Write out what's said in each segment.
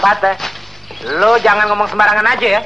Pate, lo jangan ngomong sembarangan aja ya.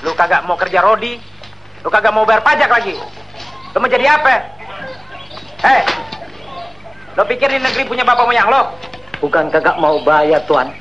Lu kagak mau kerja rodi, lu kagak mau bayar pajak lagi. Lu mau jadi apa? Hei, lo pikir di negeri punya bapak moyang lo? Bukan kagak mau bayar, Tuan.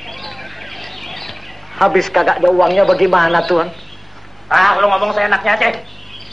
Habis kagak ada uangnya bagaimana, Tuan? Ah, lo ngomong seenaknya aja.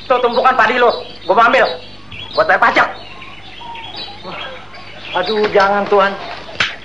Tuh tumpukan padi lo, mau ambil. Buat bayar pajak. Aduh, jangan, Tuan.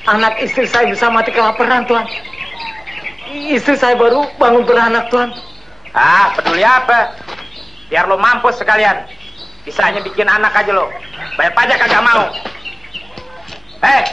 Anak istri saya bisa mati kelaparan, Tuan. Istri saya baru bangun beranak, Tuan. Ah, peduli apa? Biar lo mampus sekalian. Bisanya bikin anak aja lo. Bayar pajak kagak mau. Hei,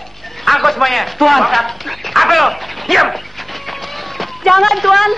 angkut semuanya. Tuan. Angkat. Apa lo? Diam. Jangan, Tuan.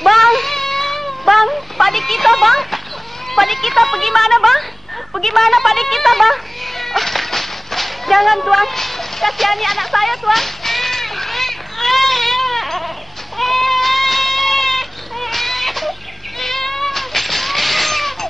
Bang. Bang, padi kita, Bang. Padi kita pergi mana, Bang? Pergi mana padi kita, Bang? Oh, Jangan, Tuan. Kasihani anak saya, Tuan.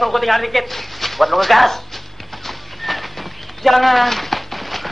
Tunggu tinggal dikit. Buat lo ngegas. Jangan.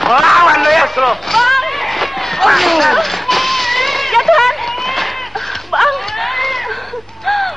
Lawan lo ya, lo. Bang. Ya, Tuan. Bang.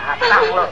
Atang lo.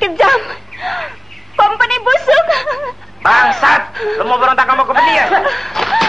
Kejam. Company busuk. Bangsat. Lo mau berontak sama ya?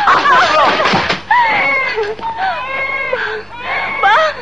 Ampun lo. Bang.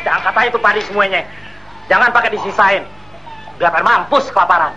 Kita angkat aja semuanya. Jangan pakai disisain. Biar mampus kelaparan.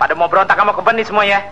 Pada mau berontak sama company semua ya.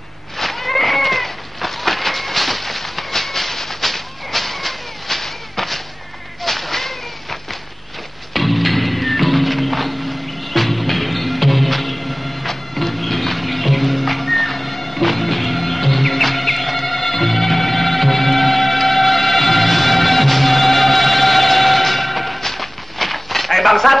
Bangsat.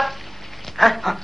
Hah?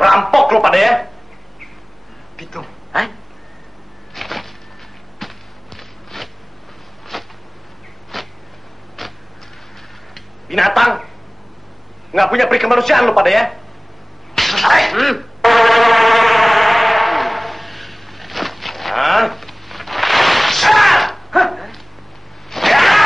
Rampok lo pada ya. Pitung. Hah? Binatang. Nggak punya peri kemanusiaan lo pada ya. Hai. Hmm. Hah? Ah! Hah? Ya!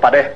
Lu pada.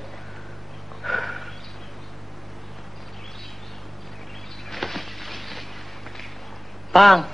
Bang.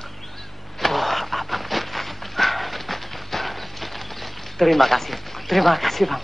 Oh, apa? Terima kasih. Terima kasih, Bang.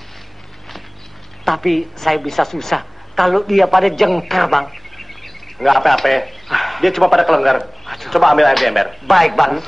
Tapi saya bisa susah kalau dia pada jengkar, Bang. Nggak apa-apa. Dia cuma pada kelenggar. Coba ambil air di ember. Baik, Bang.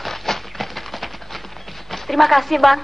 Terima kasih, Bang.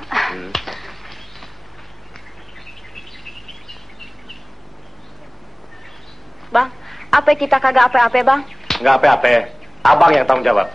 Bang, apa kita kagak apa-apa, Bang? Nggak apa-apa. Abang yang tanggung jawab.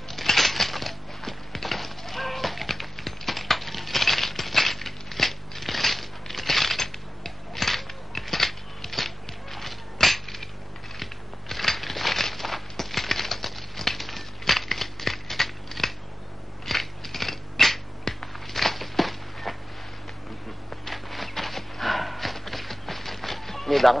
Ini, Bang.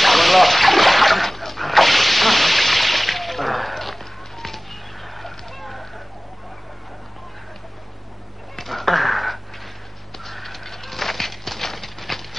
Bangun lo.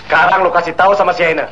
Sekarang lo kasih tahu sama si Aina.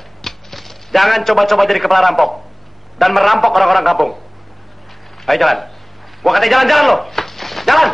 Jangan coba-coba jadi kepala rampok. Dan merampok orang-orang kampung. Ayo jalan. Gua kata jalan-jalan lo. Jalan.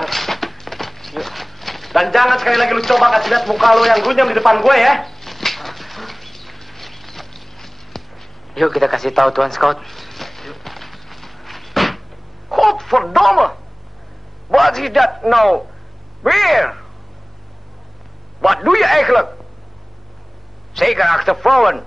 Dan jangan sekali lagi lu coba kasih lihat muka lo yang gunyam di depan gue ya. Yuk kita kasih tahu Tuan Scout. Godverdomme! Wat is dat nou vrouwen.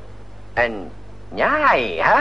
En jij, hè?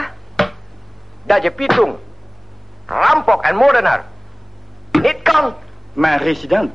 Dat je Pitung, rampok en moordenaar niet kan. Maar resident,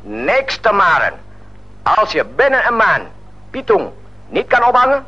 Niks te maren. Als je binnen een maand Pitung niet kan ophangen,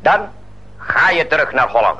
dan ga je terug naar Holland.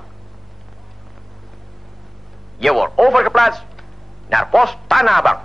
Je wordt overgeplaatst naar post Tanabang.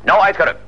Nou uitgerukt.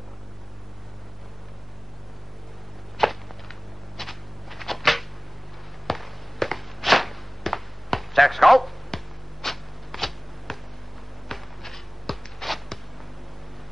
Schout.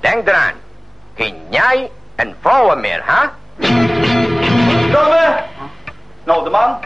Denk eraan. Geen jij en vrouwen meer, ha? Domme. Nou, teman.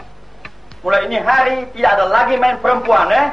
Mulai ini hari tidak ada lagi main perempuan, eh?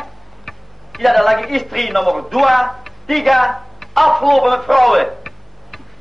Tidak ada lagi istri nomor dua, tiga, afgelopen met vrouwen.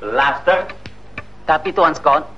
Luister. Tapi Tuan Scott,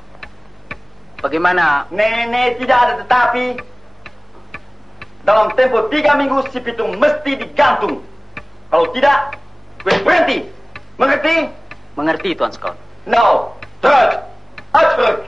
bagaimana Nee, nee, tidak ada tetapi. Dalam tempo tiga minggu si Pitung mesti digantung. Kalau tidak, gue berhenti. Mengerti? mengerti Tuan Scott? Nou, terug. Uitgeruk.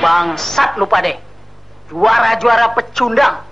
Bangsat lu pade. Juara-juara pecundang.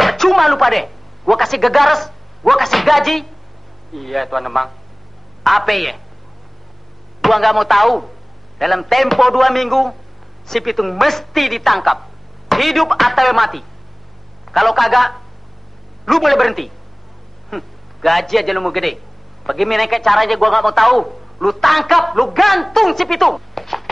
Percuma lu pade. Gua kasih gegares, gua kasih gaji. Iya Tuan Demang. Apa ya? Gua nggak mau tahu. Dalam tempo dua minggu, si Pitung mesti ditangkap. Hidup atau mati. Kalau kagak, lu boleh berhenti. Hm, gaji aja lu mau gede. Bagaimana caranya gua nggak mau tahu. Lu tangkap, lu gantung si Pitung.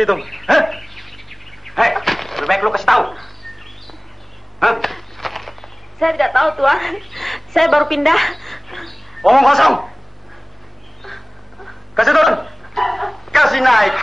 Pitung? Hah? Hei, lebih baik lu kasih tahu. Hah? Saya tidak tahu, Tuan. Saya baru pindah. Omong kosong. Kasih turun. Kasih naik.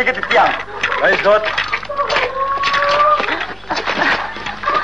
Ikat di tiang. Baik, Dot.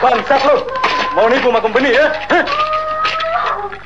Bangsat lu. Mau nipu sama company ya? Hah?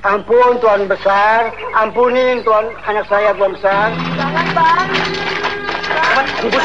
Ampun Tuan Besar, ampunin Tuan anak saya Tuan Besar. Jangan, Bang. Cepat, busuk.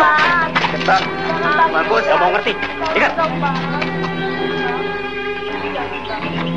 Cepat. Bagus, gak mau ngerti. Ingat.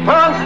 Frans,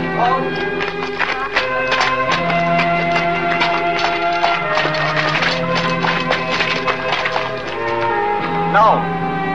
No,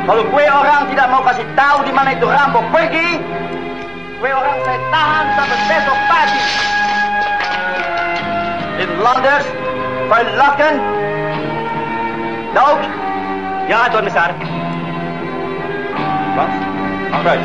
kalau gue orang tidak mau kasih tahu di mana itu Rambo pergi, gue orang saya tahan sampai besok pagi. in Landers, Verlakken, Dood. Nou, ja, het wordt me zaar. Wat? Achteruit.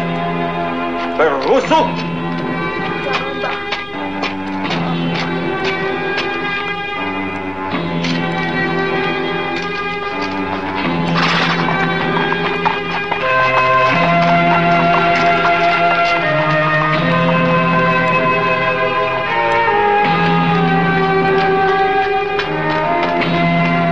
Verroezel.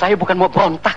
Saya bukan mau berontak.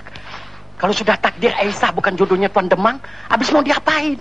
Kalau sudah takdir Aisyah bukan jodohnya Tuan Demang, habis mau diapain?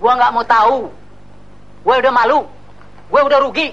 Gua nggak mau tahu. Gue udah malu. Gue udah rugi.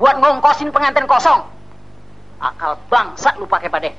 Buat ngongkosin pengantin kosong. Akal bangsat lu pakai pade.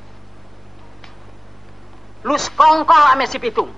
Lu sekongkol ame si Pitung.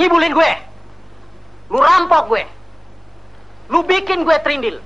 Ngibulin gue. Lu rampok gue. Lu bikin gue trindil.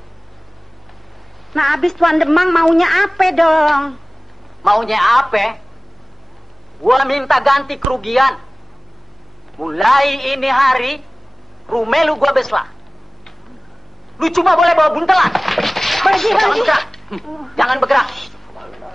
Nah, abis Tuan Demang maunya apa dong? Maunya apa? Gua minta ganti kerugian. Mulai ini hari, rumah lu gua beslah. Lu cuma boleh bawa buntelan. Pergi, Jangan bergerak. Jangan bergerak.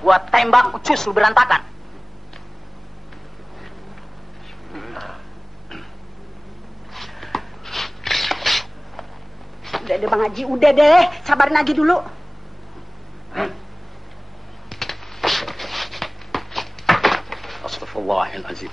Gua tembak ucus lu berantakan. Udah deh Bang Haji, udah deh. Sabarin aja dulu. Astagfirullahaladzim.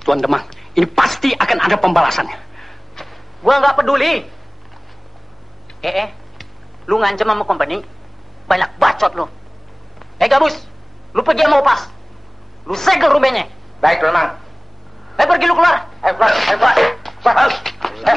Tuan Demang, ini pasti akan ada pembalasannya. Gua nggak peduli. Eh, eh, lu ngancam sama company, banyak bacot lu. Eh, Gabus, lu pergi sama Upas. Lu segel rumahnya. Baik, Tuan Mang. Eh, pergi lu keluar. Eh, keluar, eh, keluar. Keluar. Eh,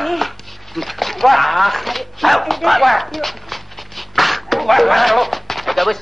keluar. Ayo, keluar. Keluar, keluar, lu. Eh, Gabus.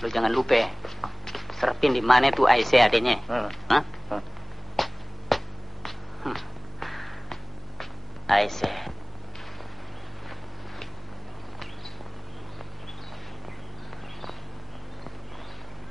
Lu jangan lupa ya. Serpin di mana tuh Aisyah adanya. Hmm. Hah? Hmm. Hmm. Aisyah.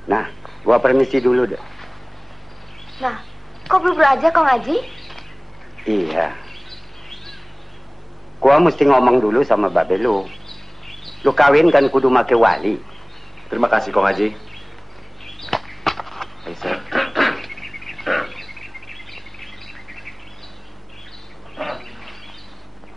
Nah, gua permisi dulu deh. Nah, kok belum aja kok ngaji? Iya. Gua mesti ngomong dulu sama babe lu. Lu kawin kan kudu make wali. Terima kasih, Kong Haji. Aisyah.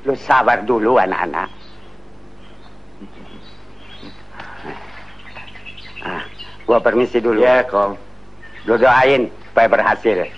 Lu sabar dulu anak-anak. Ah, gua permisi dulu. Ya, Kong. Lu doain supaya berhasil.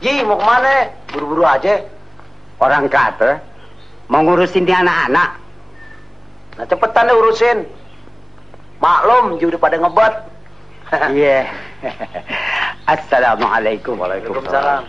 Ji, mau ke mana? Buru-buru aja. Orang kata mau ngurusin di anak-anak. Nah, cepetan deh urusin. Maklum, Ji udah pada ngebet. Iya. Assalamualaikum. Waalaikumsalam.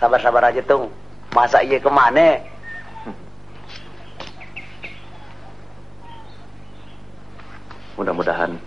Sabar-sabar aja, Tung. Masa iya ke mana? Mudah-mudahan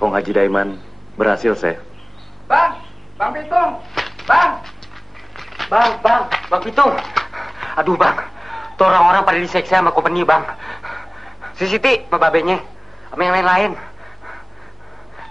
Kong Haji Daiman berhasil, saya. Bang, Bang Pitung. Bang. Bang, bang, bang Pitung. Aduh bang, tuh orang-orang pada diseksa sama company bang. Si Siti, sama babenya, sama yang lain-lain.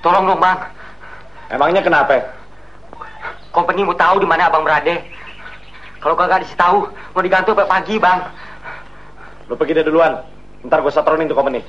Tolong dong bang, Emangnya kenapa? company mau tahu di mana abang berada. Kalau kagak dikasih tahu, mau digantung sampai pagi bang. Lu pergi deh duluan. Ntar gue satronin tuh company.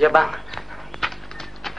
Iya bang.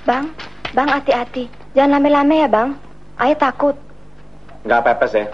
Bang, Bang hati-hati. Jangan lame-lame ya, Bang. Ayah takut. Nggak pepes ya.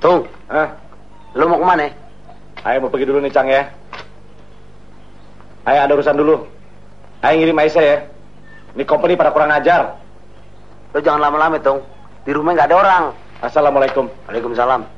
Tung, Hah? lu mau ke mana? Ayo mau pergi dulu nih, Cang ya. Ayah ada urusan dulu. Ayah ngirim Aisyah ya. Ini company pada kurang ajar. Lo jangan lama-lama, Tung. Di rumah nggak ada orang. Assalamualaikum. Waalaikumsalam.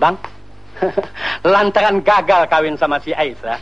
Bang, lantaran gagal kawin sama si Aisyah,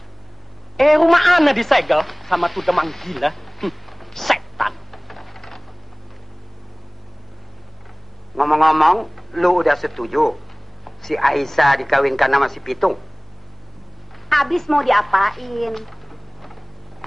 eh rumah Ana disegel sama tuh demang gila. Hm, setan. Ngomong-ngomong, lu udah setuju si Aisyah dikawinkan sama si Pitung? Abis mau diapain?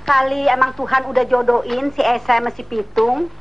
Kali emang Tuhan udah jodohin si Esa sama si Pitung.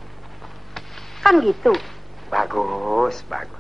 Kan gitu. Bagus, bagus.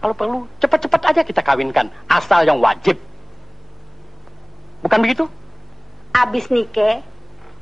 Kalau perlu, cepat-cepat aja kita kawinkan. Asal yang wajib. Bukan begitu? Abis nikah,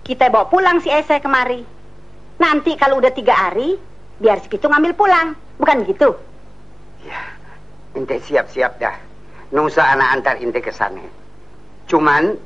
kita bawa pulang si Esa kemari. Nanti kalau udah tiga hari, biar si Pitung ambil pulang. Bukan gitu? Ya, Inte siap-siap dah. Nusa anak antar Inte ke sana. Cuman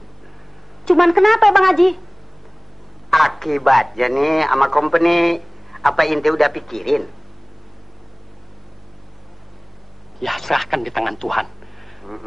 Cuman kenapa Bang Haji? akibatnya nih sama company apa Inte udah pikirin? Ya serahkan di tangan Tuhan.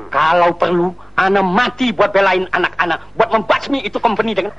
Kalau perlu, Ana mati buat belain anak-anak. Buat membasmi itu company dengan...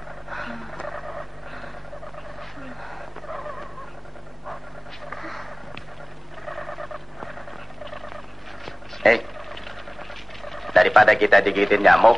daripada kita digigitin nyamuk,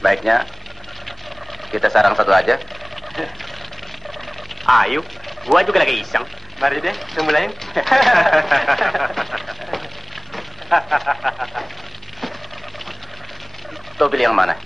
baiknya kita sarang satu aja. Ayo, gua juga lagi iseng. Mari deh, kita mulain. Lo pilih yang mana?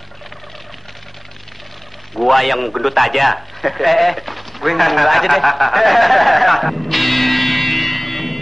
Gua yang gendut aja. eh, gue nggak aja deh.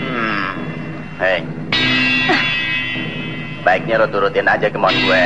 hmm. Hei. Baiknya lo turutin aja kemauan gue.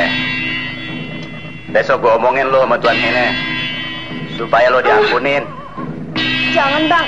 Besok gue omongin lo sama Tuan ini. Supaya lo diampunin. Jangan Bang,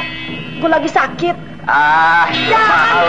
gue lagi sakit. Ah, Jangan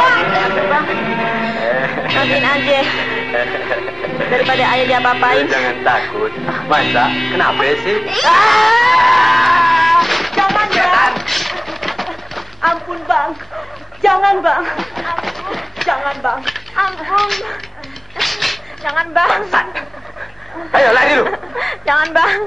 Bang. Maafin aja. Daripada ayah diapa-apain. Jangan takut. Masa? Kenapa sih? Ah! Jangan Bang. Ampun Bang. Jangan Bang. Jangan Bang. Ampun. Jangan Bang. Ayo lari lu. Jangan Bang.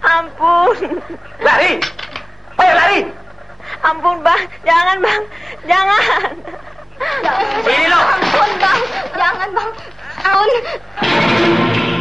Ampun. Lari. Ayo lari. Ampun Bang. Jangan Bang. Jangan. Sini lo. Ampun Bang. Jangan Bang. Ampun.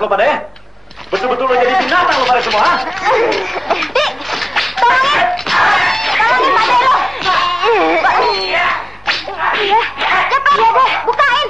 Lo pada ya. Betul-betul lo jadi binatang lo pada semua. ha? Tolongin Pak Delo. Iya. Cepat. Iya deh, bukain.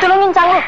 Tolongin Cang lu.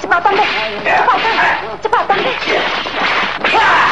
Cepatan deh. Cepatan. Cepatan deh. Ayo, ayo, ayo.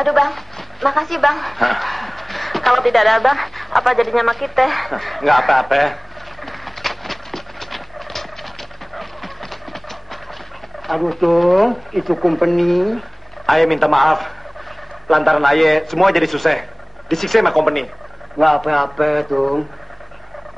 Aduh bang, makasih bang. Kalau tidak ada abang, apa jadinya sama kita? Nggak apa-apa. Aduh, Tung, itu company. Ayah minta maaf. Lantaran ayah semua jadi susah. Disiksa sama company. Nggak apa-apa, Tung.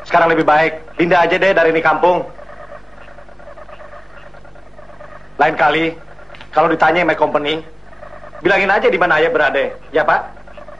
Sekarang lebih baik pindah aja deh dari ini kampung. Lain kali kalau ditanya sama company, bilangin aja di mana ayah berada. Ya Pak?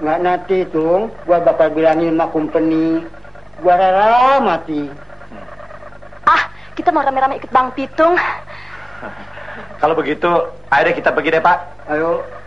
Nggak nanti, Tung. Gua bakal bilangin sama company. Gua rela mati. Ah, kita mau rame-rame ikut Bang Pitung. Kalau begitu, ayo deh kita pergi deh Pak. Ayo.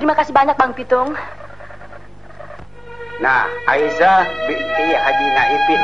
Terima kasih banyak Bang Pitung. Nah, Aisyah binti Haji Naipin.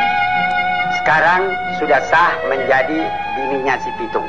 Sekarang sudah sah menjadi bininya si Pitung.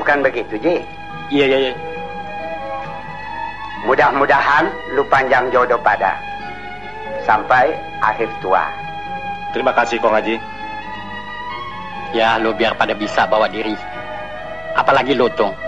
Bukan begitu, Ji? Iya, iya, iya. Mudah-mudahan lu panjang jodoh pada. Sampai akhir tua. Terima kasih, Kong Haji. Ya, lo biar pada bisa bawa diri. Apalagi lo, Tung.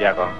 Ya, Kong.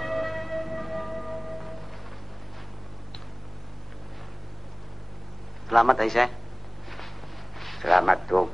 Selamat, Aisyah. Selamat, Tung.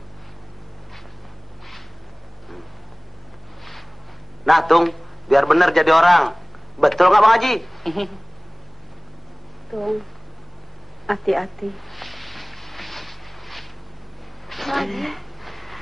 Nah, Tung, biar bener jadi orang. Betul nggak Bang Haji? Tung, hati-hati.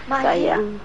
Sayang.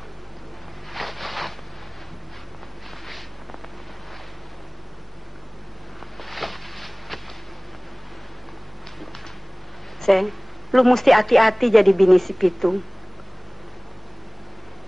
Seng, lu mesti hati-hati jadi bini si Pitung.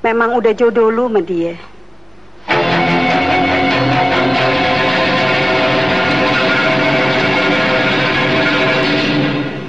Memang udah jodoh lu sama dia.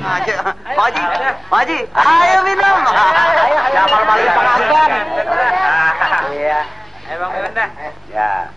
Haji, Haji, Haji, ayo minum. Ya, malu-malu pengantin. Iya. Emang bener. Ya.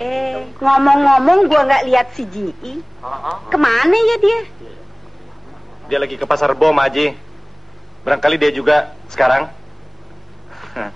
Eh, ngomong-ngomong gua nggak lihat si Ji. Ke mana ya dia? Dia lagi ke pasar bom, Haji. Barangkali dia juga sekarang.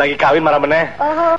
lagi kawin marah meneh. Oh.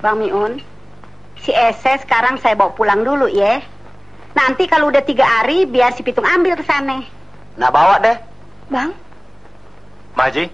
Bang Miun, si Ese sekarang saya bawa pulang dulu ya. Nanti kalau udah tiga hari biar si Pitung ambil ke sana. Nah, bawa deh. Bang, Maji,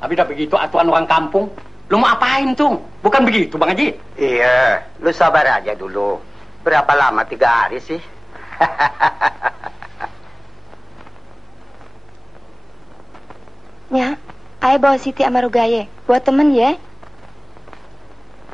Tapi udah begitu aturan orang kampung. Lu mau apain, Tung? Bukan begitu, Bang Haji. Iya, lu sabar aja dulu. Berapa lama? Tiga hari sih? ya, ayo bawa Siti sama Rugaye. Buat temen ya.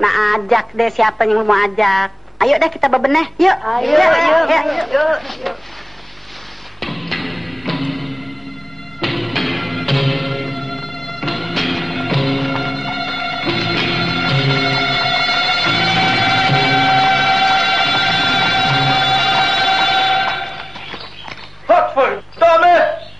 Nah, ajak deh siapa yang lu mau ajak. Ayo deh kita bebenah. Yuk. Ayo, ayo, ayo. Yuk. Godverdomme!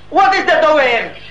Wat is dit nou weer?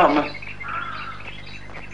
Verdomme.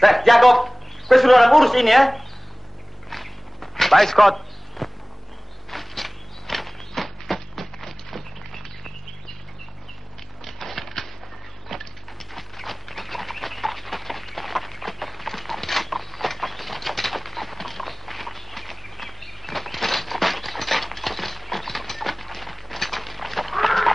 Zeg, Jacob, kau sudah orang urus ini ya? Baik, Scott.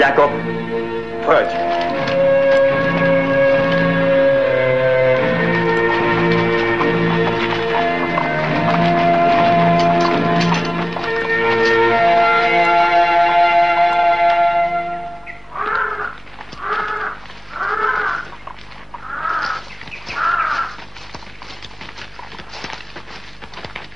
Jacob,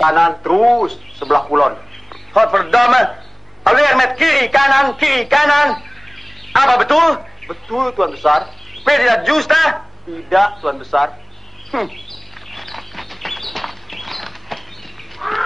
kanan terus sebelah kulon. Hot pertama, lalu Hermet kiri kanan kiri kanan. Apa betul? Betul Tuan Besar. Tapi tidak justa? Tidak Tuan Besar. Hmm.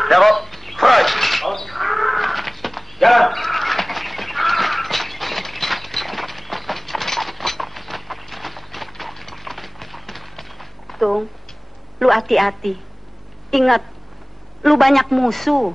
Ya kok, Freud. Jalan. Tung, lu hati-hati. Ingat, musuh.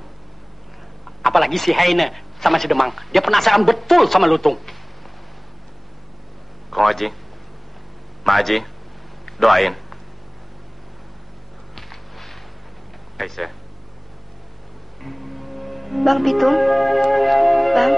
Apalagi si Heine sama si Demang. Dia penasaran betul sama Lutung. Kong Haji, Ma Haji, doain. Aisyah. Bang Pitung, Bang.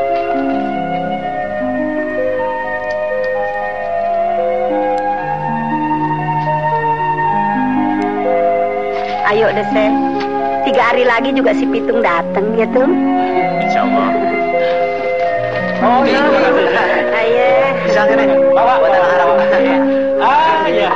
Ayo deh, Lagi juga si Pitung datang ya tuh. Insya Allah. Oh iya. Ayo. Misalnya nih, Bawa, buat bawa. anak-anak. Ah, iya.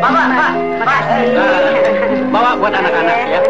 Mama, Pak, Makasih. Bawa buat anak-anak ya.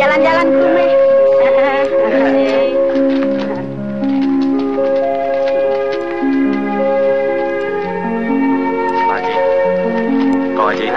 Jalan-jalan ke rumah. Haji.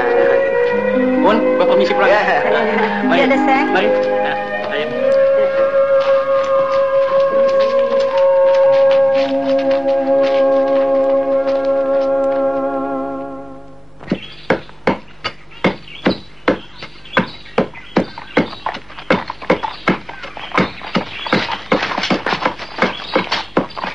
Bun, berpermisi pulang. Ya. Mari. Iya. Mari.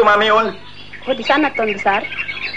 Rumah Miun? Oh di sana Tuan Besar.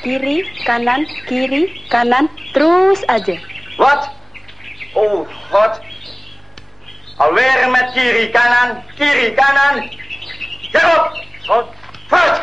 Kiri, kanan, kiri, kanan, terus aja. Wat? Oh, wat? Alweer met kiri kanan, kiri kanan. Jacob! Goed. Voort!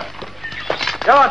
Jalan.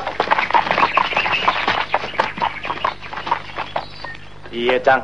Iya, Cang.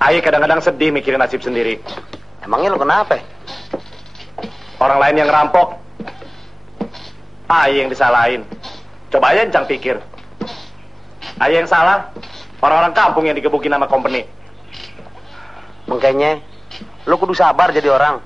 Ayo kadang-kadang sedih mikirin nasib sendiri. Emangnya lu kenapa? Orang lain yang ngerampok. Ayo yang disalahin. Coba aja Cang pikir. Ayo yang salah. Orang-orang kampung yang digebukin sama company. Makanya, lu kudu sabar jadi orang.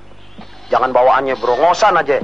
Jangan bawaannya berongosan aja.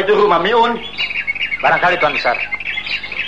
Itu rumah Miun? Barangkali Tuan Besar.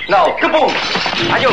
Nou, kepung! Ayo.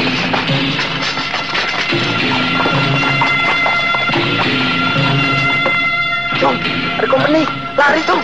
Tung, ada company. Lari, Tung.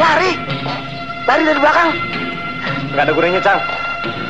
Lari. Lari dari belakang. Nggak ada gunanya, Cang.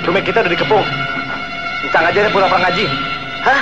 Rumah kita udah dikepung. Cang aja deh pura-pura ngaji. Hah?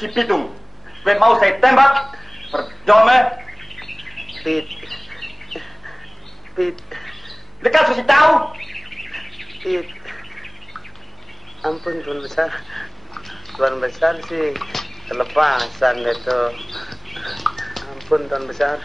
Si Pitung. Gue mau saya tembak. Verdome. Pit. Pit. Lekas kasih tahu. Pit. Ampun Tuan Besar. Tuan Besar sih kelepasan itu. Ampun Tuan Besar.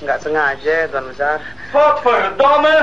Nggak sengaja Tuan Besar. Godverdomme.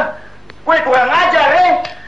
Gue kurang ajar, eh.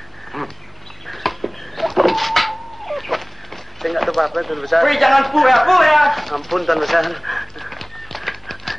Saya nggak tahu apa-apa Tuan Besar. Gue jangan pura-pura. Ampun Tuan Besar.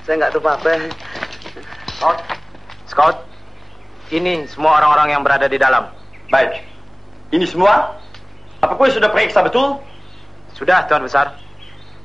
Saya nggak tahu apa-apa. Scott, Scott, ini semua orang-orang yang berada di dalam. Baik. Ini semua? Apa kue sudah periksa betul? Sudah, Tuan Besar.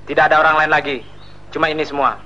Tidak ada orang lain lagi. Cuma ini semua.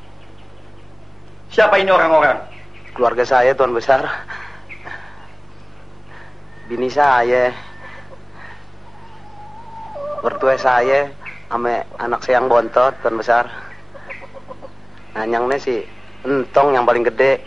Siapa ini orang-orang? Keluarga saya, Tuan Besar. Bini saya. Mertua saya. Ame anak saya yang bontot, Tuan Besar. Nanyangnya si entong yang paling gede.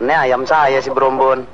Ini ayam saya si Brombon.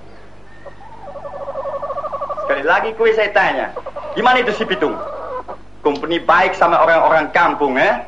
Sekali lagi kue saya tanya. Gimana itu si Pitung? Company baik sama orang-orang kampung, eh?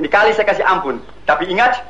Ini kali saya kasih ampun. Tapi ingat,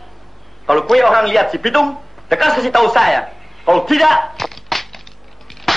kalau kue orang lihat si Pitung, tegas kasih tahu saya. Kalau tidak,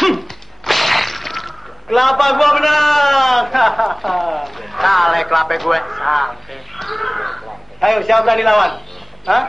hmm, Kelapa gua menang. Kale kelape gue. Sampai. Ayo, siapa berani lawan? Hah?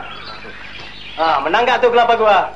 Ah, menang gak tuh kelapa gua?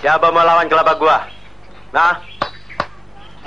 Siapa mau lawan kelapa gua? Nah,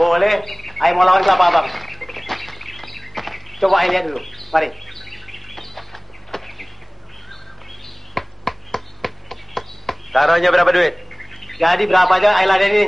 Boleh. Ayo mau lawan kelapa abang. Coba lihat dulu. Mari. Taruhnya berapa duit? Jadi berapa aja ayo laden ini?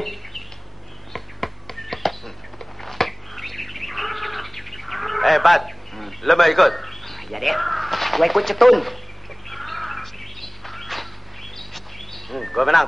Eh, Pat. Lo mau ikut? Ya deh. Gue ikut cetun. Hmm, gua menang.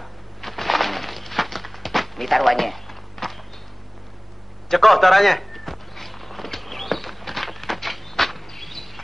Ini taruhannya. Cekoh taruhannya.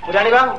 Udah nih bang.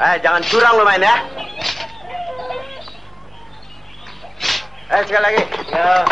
Eh, jangan curang lo main ya. Eh, sekali lagi. Ya.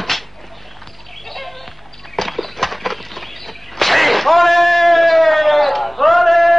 Oleh! Oleh!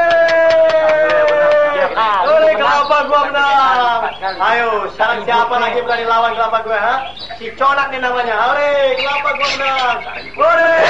Oleh kelapa gua menang. Ayo, sekarang siapa lagi berani lawan kelapa gue, ha? Si Conak nih namanya. Oleh, kelapa gua menang. Oleh!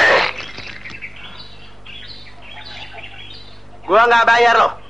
Gua nggak bayar lo.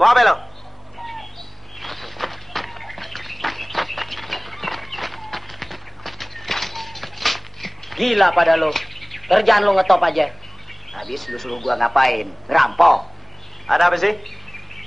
Apa? Gila pada lo. Kerjaan lo ngetop aja. Habis lu suruh gua ngapain? Ngerampok. Ada apa sih?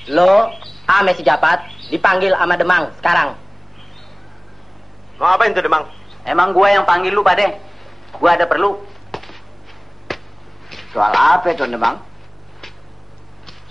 Lo, ame si Japat, dipanggil sama Demang sekarang. Mau apain tuh, Demang? Emang gua yang panggil lu, Pade? Gua ada perlu. Soal apa itu, Demang?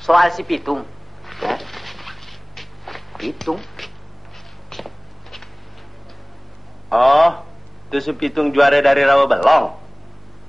Soal si Pitung. Ya? Pitung? Oh, si Pitung juara dari Rawa Belong.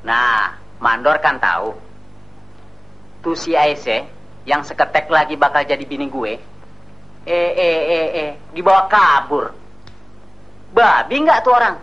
Nah, Mandor kan tahu. Tuh si Aise yang seketek lagi bakal jadi bini gue. Eh, eh, eh, eh, dibawa kabur. Babi nggak tuh orang?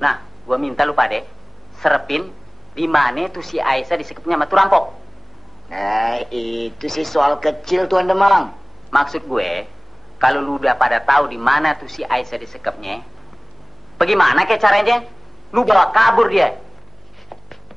Nah, gua minta lu pade serepin di mana tuh si Aisyah disekepnya sama tuh rampok. Nah, itu sih soal kecil Tuan Demang. Maksud gue, kalau lu udah pada tahu di mana tuh si Aisyah disekepnya, bagaimana kayak caranya? Lu bawa kabur dia.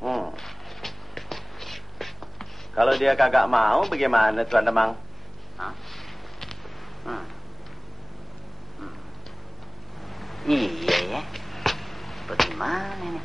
Hmm. Kalau dia kagak mau, bagaimana Tuan Demang? Hah? Hmm. Hmm. Iya ya. Bagaimana nih?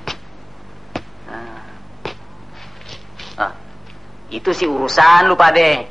Ah. Ah, itu sih urusan lu pade.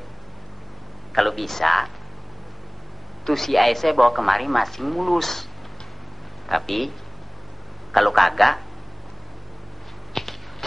Kalau bisa, tuh si Aisyah bawa kemari masing mulus. Tapi kalau kagak,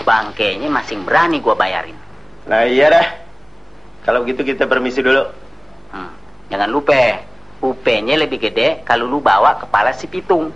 bangkainya masing berani gua bayarin. Nah iya dah. Kalau gitu kita permisi dulu. Hmm. Jangan lupa, upenya lebih gede kalau lu bawa kepala si pitung.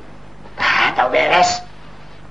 Ah, tahu beres.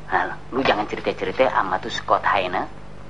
Nah, lu jangan cerita-cerita sama tuh Scott Haina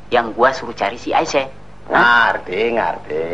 yang gua suruh cari si Aisyah. Ngerti, ngerti.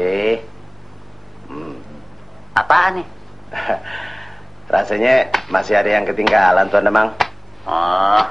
Hmm. Apaan nih? Rasanya masih ada yang ketinggalan Tuan Demang. Oh.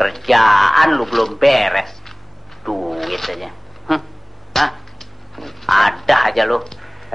Kerjaan lu belum beres. Duit aja. Hm. Hah? Ada aja lu.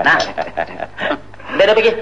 Nah. Udah, udah pergi.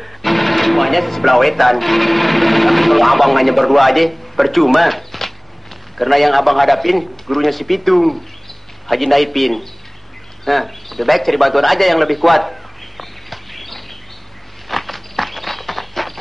Semuanya sebelah wetan. Tapi kalau abang hanya berdua aja, percuma. Karena yang abang hadapin, gurunya si Pitung. Haji Naipin. Nah, lebih baik cari bantuan aja yang lebih kuat.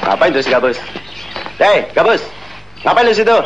Ngapain tuh si Gabus? Hei, Gabus. Ngapain lu situ?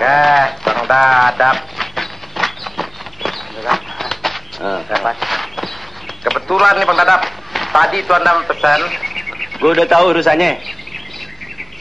Eh, Bang Dadap. Eh, Kebetulan nih Bang Dadap. Tadi Tuan Dam pesan. Gue udah tahu urusannya.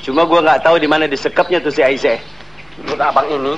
Cuma gue nggak tahu di mana disekapnya tuh si Aisyah. Menurut abang ini,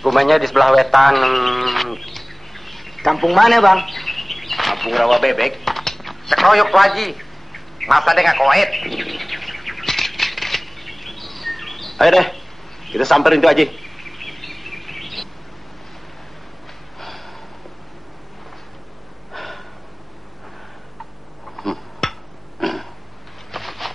rumahnya di sebelah wetan. Kampung mana bang? Kampung Rawa Bebek. Keroyok Pak Haji. Masa dia nggak koet? Ayo deh, kita samperin tuh Haji.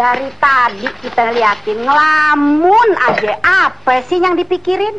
Dari tadi kita liatin ngelamun aja. Apa sih yang dipikirin?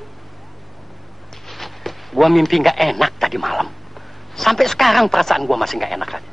Gua mimpi nggak enak tadi malam. Sampai sekarang perasaan gua masih nggak enak aja.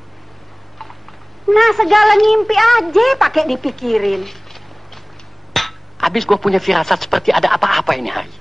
Nah segala ngimpi aja pakai dipikirin. Habis gua punya firasat seperti ada apa-apa ini hari.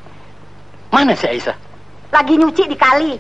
Mana si Aisyah? Lagi nyuci di kali.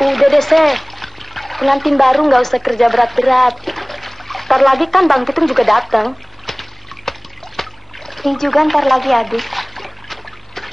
Udah deh, Se. Pengantin baru nggak usah kerja berat-berat. Ntar lagi kan Bang Pitung juga datang. Ini juga ntar lagi habis.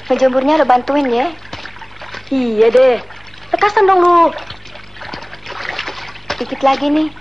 Ngejemurnya udah bantuin ya. Iya deh. Lekasan dong lu. Dikit lagi nih.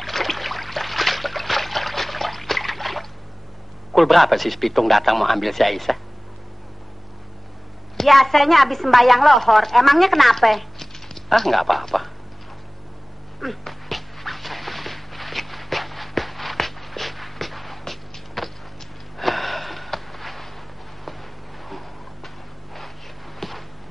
Kul berapa sih Pitung datang mau ambil si Aisyah? Biasanya habis sembayang lohor. Emangnya kenapa? Ah, nggak apa-apa.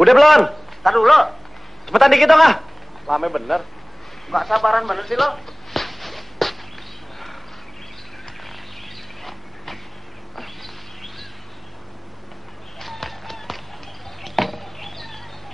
Udah belum? Tar dulu. Cepetan dikit dong ah. Lame bener. Gak sabaran bener sih lo.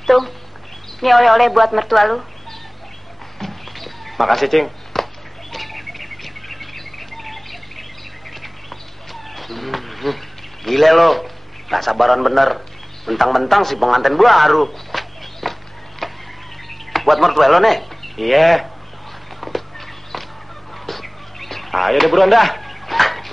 Tuh. Ini oleh-oleh buat mertua lu. Makasih, Cing. Gile lo. Gak sabaran bener. Mentang-mentang si pengantin baru. Buat mertua lo nih. Iya. Ayo deh buruan dah.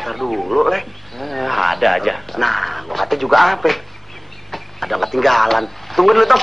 Ntar dulu, Le. Ah, ada aja. Nah, gua kata juga apa? Ada ketinggalan. Tungguin lu, Tom.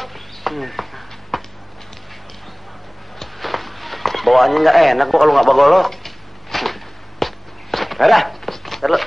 Bawaannya nggak enak gua kalau nggak bagolok. Ada. Ntar lu.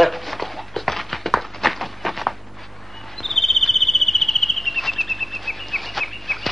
Ayo.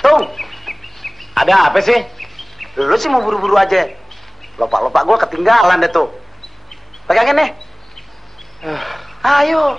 Tung, Ada apa sih? lu sih mau buru-buru aja. Lopak-lopak gua ketinggalan deh tuh. Pegangin nih. Ayo.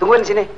Tungguin sini.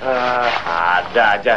Eh, ada aja.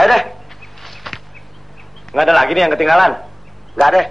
Ayo deh. Nggak ada lagi nih yang ketinggalan. Nggak ada.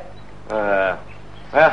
Eh, ayo.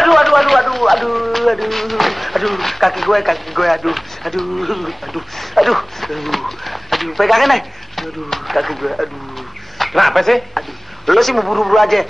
Aduh, aduh, aduh, aduh, aduh, aduh, aduh, kaki gue, kaki gue, aduh, aduh, aduh, aduh, aduh, aduh, pegangin nih, aduh, kaki gue, aduh, Kenapa sih? lo sih mau buru-buru aja,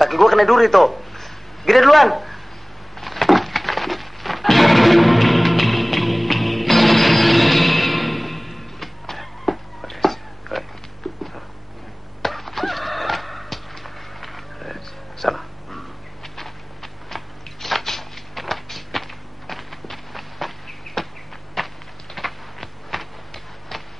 kaki gue kena duri tuh, gini duluan,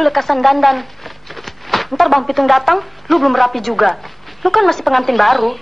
lu lekasan dandan. Ntar Bang Pitung datang, lu belum rapi juga. Lu kan masih pengantin baru.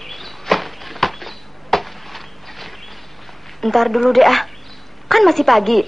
Ntar dulu deh ah. Kan masih pagi.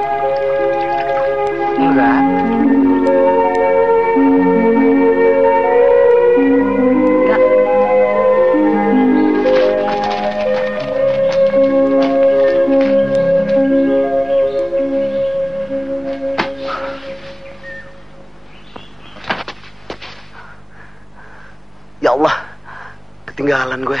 Ketinggalan gue.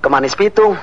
Kemanis pitung.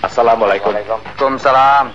Assalamualaikum. Waalaikumsalam.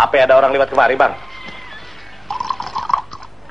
Apa ada orang lewat kemari, Bang?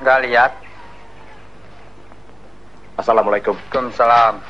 Nggak lihat. Assalamualaikum. Waalaikumsalam.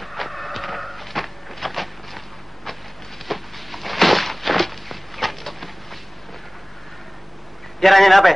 Dia nanyain apa?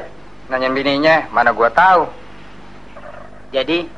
Nanyain bininya, mana gua tahu. Jadi,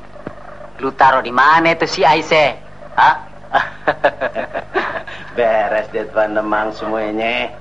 lu taruh di mana itu si Aisyah? Hah? Beres deh Tuan Demang semuanya.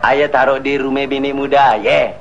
Ayo taruh di rumah bini muda ya.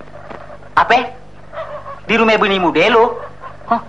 Apa? Di rumah bini muda lu? Hah?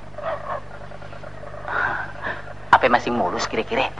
Apa masih mulus kira-kira?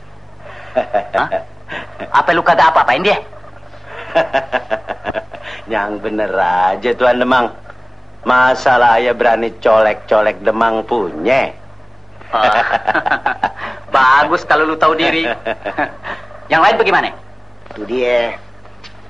Hah? Apa lu kagak apa-apain dia? Yang bener aja Tuan Demang. Masalah ayah berani colek-colek Demang punya. Bagus kalau lu tahu diri. Yang lain bagaimana? Itu dia.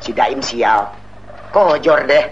Si Daim sial. Kojor deh.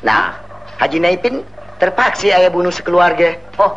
Nah, Haji Naipin terpaksa ayah bunuh sekeluarga. Oh,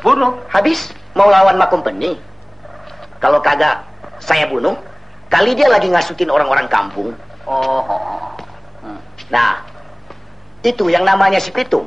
bunuh? Habis mau lawan ma company. Kalau kagak saya bunuh, kali dia lagi ngasutin orang-orang kampung. Oh, oh, oh. Nah, itu yang namanya si Pitung.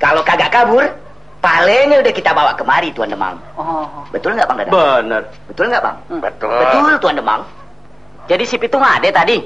Kalau kagak kabur, palingnya udah kita bawa kemari Tuan Demang. oh. Betul nggak Bang Dadang? Bener. Betul nggak Bang? Betul. Betul Tuan Demang. Jadi si Pitung ada tadi?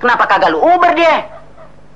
Kenapa kagak lu uber dia?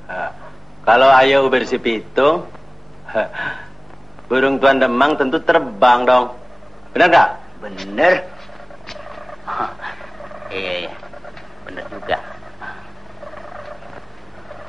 Ah, Kalau ayo bersih pitung, Burung tuan demang tentu terbang dong. Benar nggak? Bener. Iya, iya. Bener juga.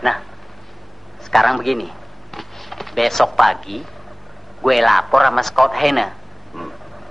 Nah, sekarang begini. Besok pagi, gue lapor sama Scout Hena.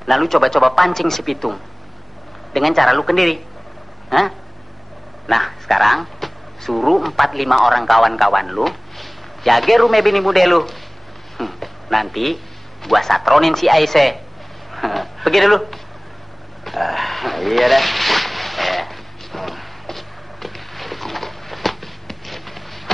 Lalu coba-coba pancing si Pitung. Dengan cara lu sendiri. Hah? Nah, sekarang suruh empat lima orang kawan-kawan lu jaga rumah bini muda lu. Hmm, nanti gua satronin si Aise. Pergi dulu. Ah, iya deh. Eh.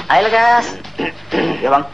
Ayo gas. ya bang.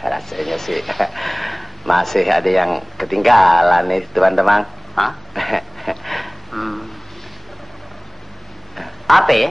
Rasanya sih masih ada yang ketinggalan nih teman-teman. Hah? Hmm. Apa ya?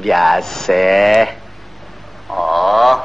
Biasa. Oh.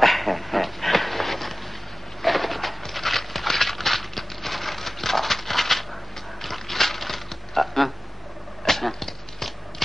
Hmm.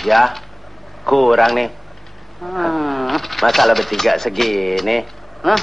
Ya, kurang nih. Hmm. Masa lo bertiga segini? Hah?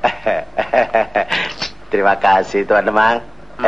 Terima kasih Tuan Demang.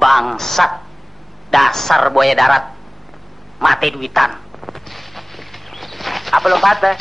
Bangsat. Dasar buaya darat. Mati duitan. Apa lo kata?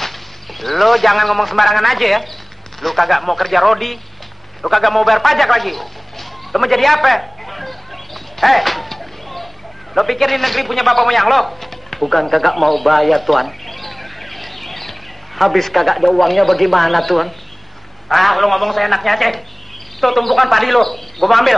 Lo jangan ngomong sembarangan aja ya. Lo kagak mau kerja rodi. Lo kagak mau bayar pajak lagi. Lo mau jadi apa? Eh, lo pikir di negeri punya bapak moyang lo? Bukan kagak mau bayar, Tuan. Habis kagak ada uangnya bagaimana, Tuan? Ah, lo ngomong seenaknya aja. Tuh tumpukan padi lo, gue mau ambil.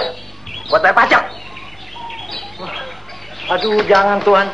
Buat bayar pajak. Aduh, jangan, Tuan.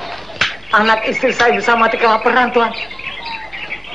Anak istri saya bisa mati kelaparan, Tuan.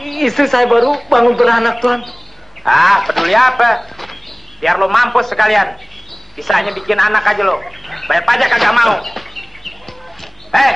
Istri saya baru bangun beranak, Tuan. Ah, peduli apa? Biar lo mampus sekalian. Bisanya bikin anak aja lo. Bayar pajak kagak mau. Eh,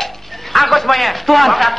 angkut semuanya. Tuan. Makan.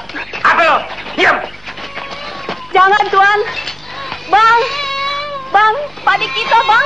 Apa lo? Diam. Jangan, Tuan. Bang. Bang, padi kita, Bang.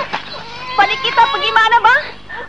Padi kita pergi mana, Bang?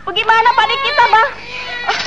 Pergi mana padi kita, Bang? Oh,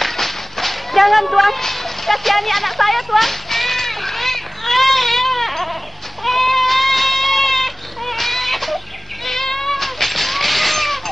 Jangan, Tuan. Kasihani anak saya, Tuan.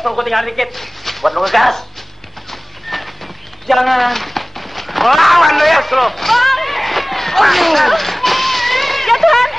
Tunggu tinggal dikit. Buat lo ngegas. Jangan. Lawan lo ya, lo. Bang. Ya, Tuhan.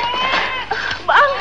Bang.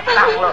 Atang lo.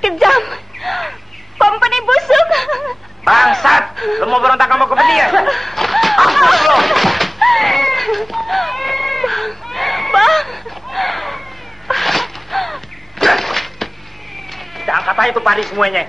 Kejam. Company busuk. Bangsat. Lo mau berontak sama company ya? Ampun lo. Bang. Jangan katain itu padi semuanya.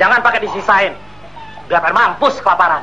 Jangan pakai disisain. Biar pada mampus kelaparan.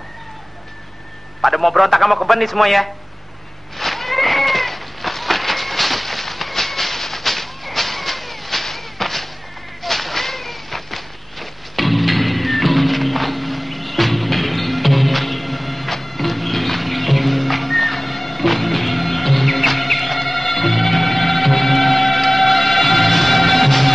Pada mau berontak sama company semua ya.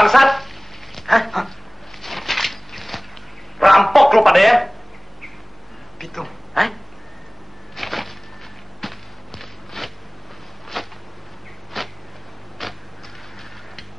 Bangsat. Hah? Rampok lu pada ya. Pitung. Hah?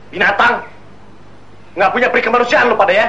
Binatang. Nggak punya peri kemanusiaan lu pada ya.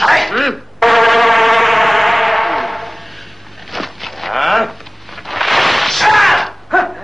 Hai. Hmm. Hah? Ah! Hah?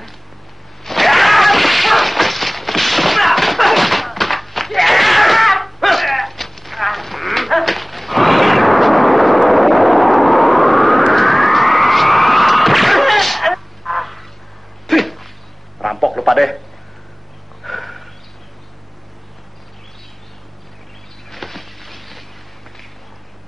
Rampok lu pada.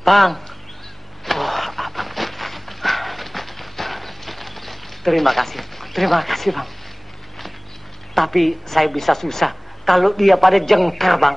Bang. Terima kasih. Terima kasih, Bang. Tapi saya bisa susah kalau dia pada jengkar, Bang.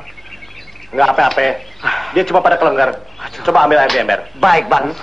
Nggak apa-apa. Dia cuma pada kelenggar. Coba ambil air di ember. Baik, Bang.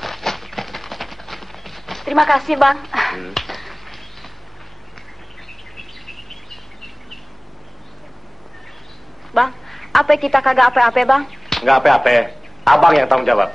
Terima kasih, Bang. Apa kita kagak apa-apa, Bang? Nggak apa-apa. Abang yang tanggung jawab.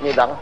Ini bang.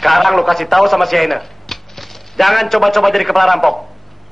Sekarang lu kasih tahu sama si Aina. Jangan coba-coba jadi kepala rampok.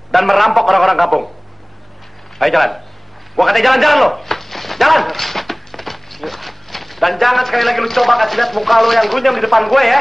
Dan merampok orang-orang kampung. Ayo jalan. Gua kata jalan-jalan lo. Jalan. Dan jangan sekali lagi lu coba kasih lihat muka lu yang gunyam di depan gue ya.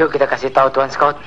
Yuk kita kasih tahu Tuan Scout.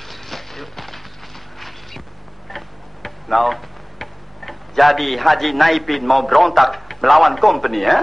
Now, jadi Haji Naipin mau berontak melawan company, ya?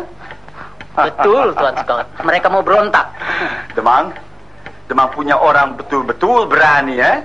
Betul Tuan Scout. Mereka mau berontak. Demang, Demang punya orang betul-betul berani, ya?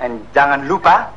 Dan jangan lupa,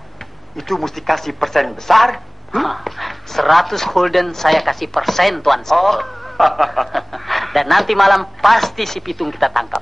itu mesti kasih persen besar. 100 Holden saya kasih persen Tuan Scout. Dan nanti malam pasti si Pitung kita tangkap.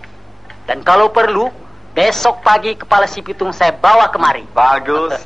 Dan kalau perlu, besok pagi kepala si Pitung saya bawa kemari. Bagus.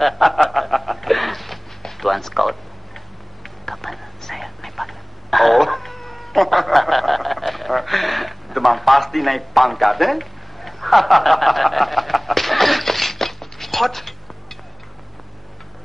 Tuan Scout, kapan saya pangkat? Oh. Demang pasti naik pangkat, eh? Hot.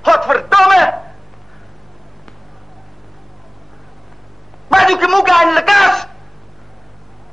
Hot verdomme! Maju ke muka en lekas!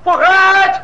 Vooruit!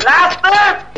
Laatste!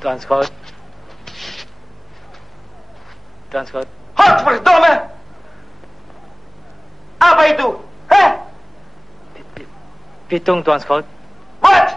Tuan Scout. Tuan Scout. Hot verdomme! Apa itu? Heh? Pitung Tuan Scout. Wat?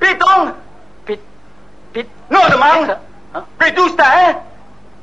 Pitung? Pit, pit. No, demang. Pidusta, eh?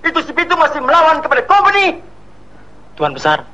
Itu si Pitung masih melawan kepada company. Tuan Besar.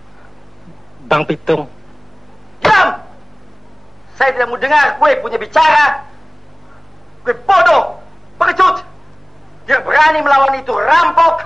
Bang Pitung. Diam! Saya tidak mau dengar gue punya bicara. Gue bodoh, pengecut. Dia berani melawan itu rampok.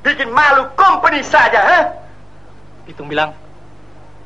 Bikin malu company saja, eh? Pitung bilang,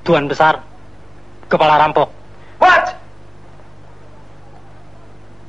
Tuan Besar, kepala rampok. What?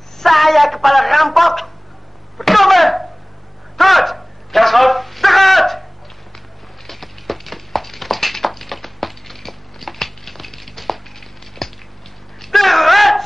Saya kepala rampok? Verdomme! Terus! Ya, Scout. Terus! Terus!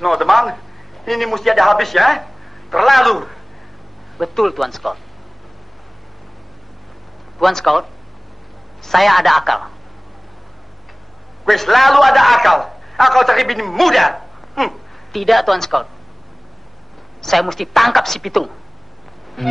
No, Demang. Ini mesti ada habis ya. Terlalu. Betul Tuan Scout. Tuan Scout, saya ada akal. Gue selalu ada akal. Akal cari bini muda. Hmm. Tidak Tuan Scout. Saya mesti tangkap si Pitung. Eh,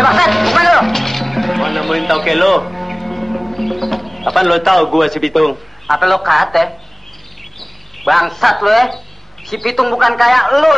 Sat, ke mana lo? Kapan lo tao gua si Pitung? Apa lo kate? Bangsat lo eh. Si Pitung bukan kayak lo.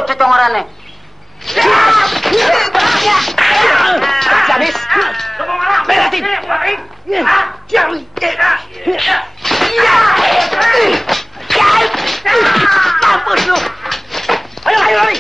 Ayo, ayo, lari.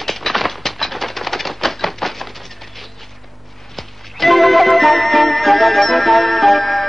Jangan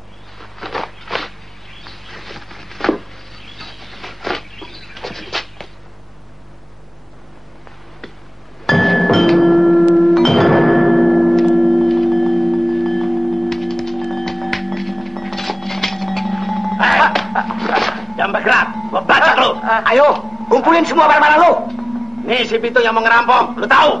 si Pitung yang mau ngerampok. Lu tahu?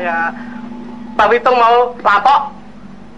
Ya, Bang Witung mau lampok?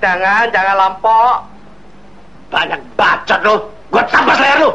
Jangan, jangan lampok. Banyak bacot lu. Gua tampar leher lu.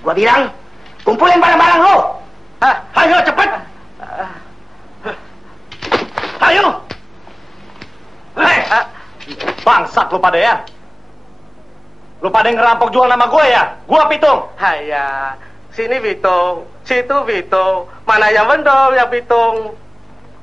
Gua bilang, kumpulin barang-barang lu. Hah? Ayo cepet. Ayo. Hei. Bangsat lu pada ya. Lu pada ngerampok jual nama gue ya? Gua Pitung. Haya, sini Witung, situ Witung. Mana yang benar yang Witung?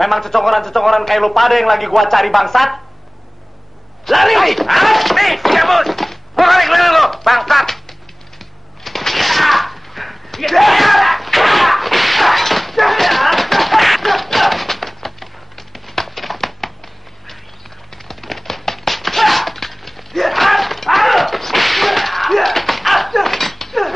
Memang cecongkoran-cecongkoran kayak lu pada yang lagi gua cari bangsat. Lari! Hah? Nih, siap bos. Gua kali keliling lu, bangsat.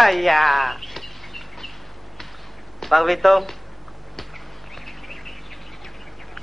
Haya. Bang Witung.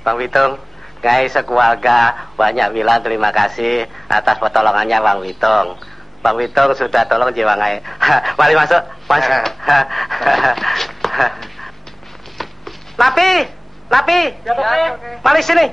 Bang Witung, guys sekeluarga banyak bilang terima kasih atas pertolongannya Bang Witung. Bang Witung sudah tolong jiwa ngai. Mari masuk, masuk. Napi, Napi, mari sini.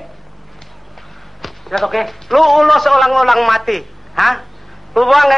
Ya oke. Lu ulos ulang-ulang mati, hah? Lu buang?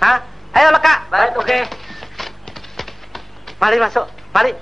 Hah? Ayo leka. Baik, oke. Mari masuk, mari.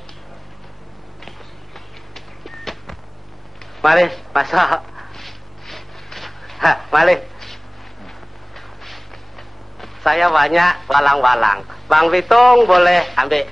Mari, masuk. Hah, mari. Saya banyak walang-walang. Bang Witung boleh ambil.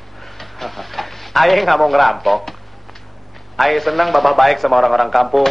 Aye nggak mau ngerampok. Aye senang babah baik sama orang-orang kampung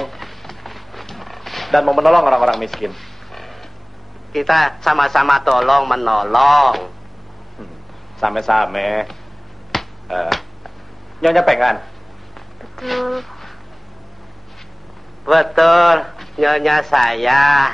dan mau menolong orang-orang miskin. Kita sama-sama tolong menolong. Same-same. Eh, nyonya pengen. Betul. Betul, nyonya saya.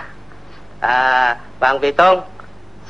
Eh, Bang Witung,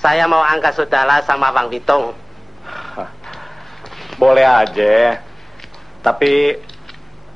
saya mau angkat saudara sama Bang Witung. Boleh aja. Tapi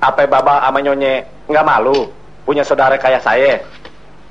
apa baba sama nyonye nggak malu punya saudara kayak saya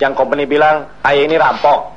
yang company bilang ayah ini rampok.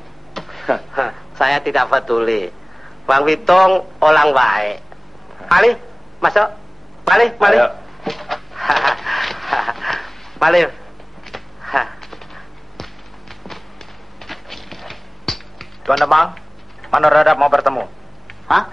saya tidak peduli. Bang Witung orang baik. Mari, masuk. Mari. Ayo. mari. Tuan Demang, Manor Radap mau bertemu. Hah?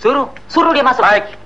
Suruh, suruh dia masuk. Baik.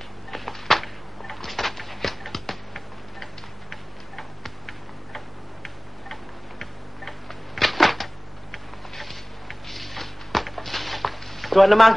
Tuan Lemang,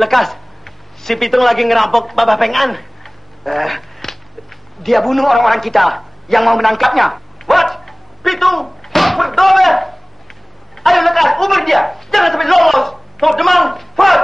lekas. Si Pitung lagi ngerampok Babah Pengan. Eh, dia bunuh orang-orang kita yang mau menangkapnya. What? Pitung, berdome. Ayo lekas, ubur dia. Jangan sampai lolos. Mau demang, fat.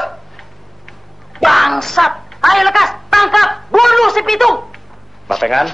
Bangsat. Ayo lekas, tangkap, bunuh si Pitung. Babah Pengan,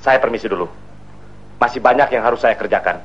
saya permisi dulu. Masih banyak yang harus saya kerjakan.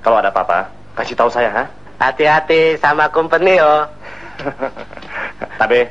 Kalau ada apa-apa, kasih tahu saya, ha? Hati-hati sama company oh. Tabe.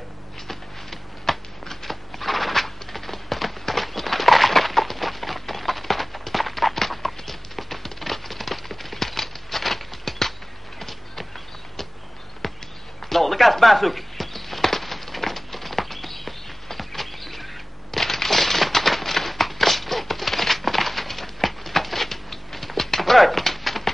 No, lekas masuk. Right.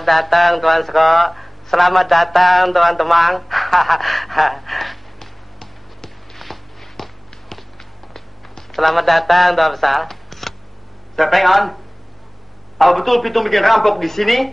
Selamat datang Tuan Sko. Selamat datang Tuan Temang. Selamat datang Tuan Besar. Saya pengen. Apa betul Pitung bikin rampok di sini?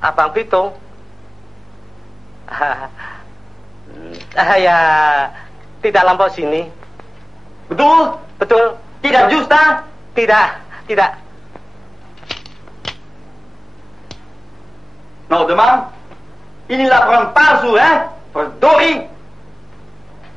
Abang Pitung. Ah, ya, tidak lampau sini. Betul? Betul. Tidak justa? Tidak, tidak. Naudeman, inilah laporan palsu, ya. Perdoi.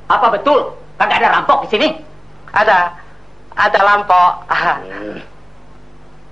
Apa betul? Kagak ada rampok di sini? Ada. Ada rampok. Hmm.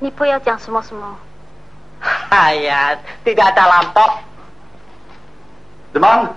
Ni yang semua semua. Iya, Ayat, tidak ada rampok. Demang.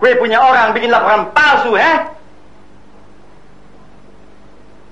Gue punya orang bikin laporan palsu, eh?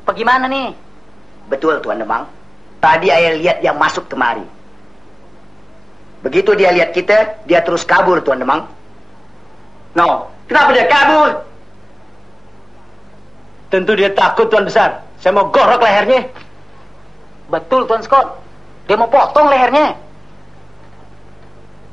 Bagaimana nih? Betul, Tuan Demang. Tadi ayah lihat yang masuk kemari. Begitu dia lihat kita, dia terus kabur Tuan Demang. No, kenapa dia kabur? Tentu dia takut Tuan Besar. Saya mau gorok lehernya. Betul Tuan Scott. Dia mau potong lehernya.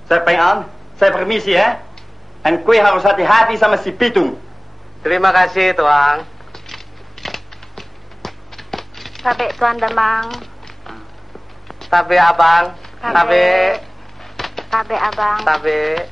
Saya pengen, saya permisi ya. Dan kue harus hati-hati sama si Pitung. Terima kasih, Tuang. Sabe Tuan Demang. Tabe, Abang. Tabe, Sabe Abang. tabe.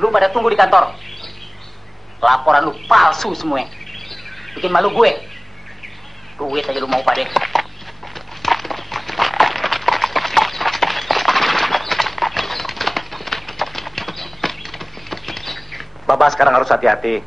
Lu pada tunggu di kantor. Laporan lu palsu semua. Bikin malu gue. Duit aja lu mau pade. Bapak sekarang harus hati-hati.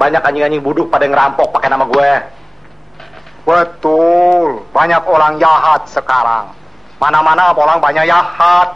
Banyak anjing-anjing buduk pada ngerampok pakai nama gue. Betul, banyak orang jahat sekarang. Mana-mana orang banyak jahat.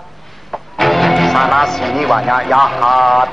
Sana sini banyak jahat.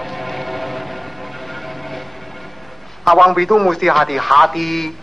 Abang itu mesti hati-hati.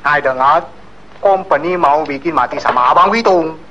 Saya dengar company mau bikin mati sama Abang Bitung.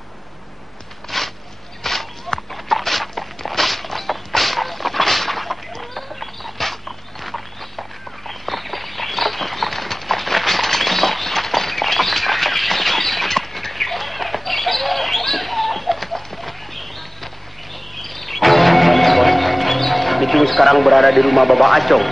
berada di rumah Bapak Acong.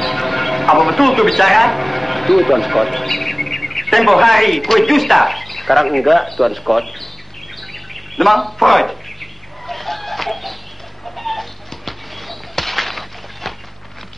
Apa betul tuh bicara? Itu Tuan Scott. Tempo hari kue justa. Sekarang enggak Tuan Scott. Demang, Freud.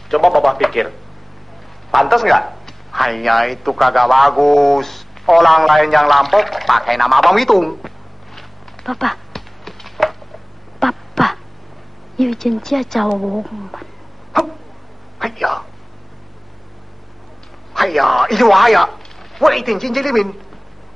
Coba Bapak pikir. Pantas nggak? Hanya itu kagak bagus. Orang lain yang lampok pakai nama Abang Bitung. 爸爸，爸爸，有人家找我们。 Haya. Haya, itu wahaya. Wala itin cincin limin.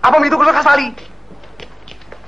Abang Bitung lekas tali.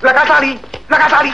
Lekas tali, lekas tali.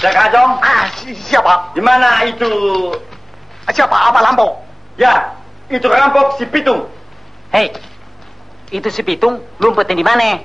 Cek Ajong, Ah, si- siapa? di mana itu? Siapa? Apa lampok? Ya, itu rampok si Pitung. Hei, itu si Pitung, lu umpetin di mana?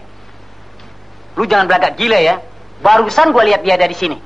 Lu jangan belagak gila ya. Barusan gua lihat dia ada di sini.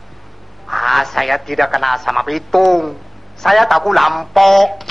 Ah, saya tidak kenal sama Pitung. Saya tahu lampok.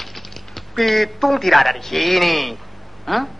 Pitung tidak ada di sini. Hmm?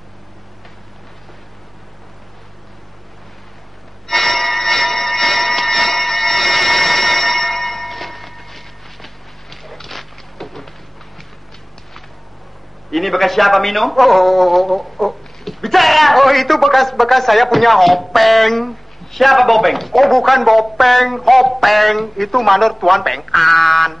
Bekas siapa minum? Oh, oh, oh, oh, oh. Bicara! Oh, itu bekas-bekas saya punya hopeng. Siapa Bopeng? Oh, bukan bopeng, hopeng. Itu manur Tuan Pengan.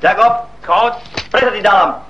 Jacob, kau periksa di dalam.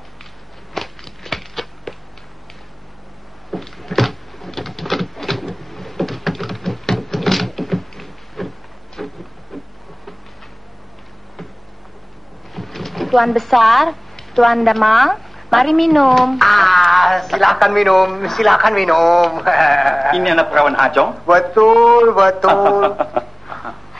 Tuan besar, Tuan Demang, Mari minum. Ah, silakan minum, silakan minum. Ini anak perawan Ajong? Betul, betul.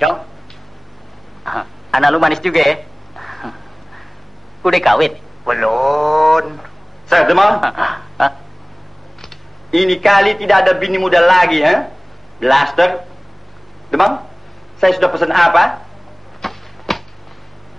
Jong, ah, anak lu manis juga ya? Udah kawin? Belum. Saya ah, ah, demam. Ini kali tidak ada bini muda lagi, ya? Blaster. Demam, saya sudah pesan apa?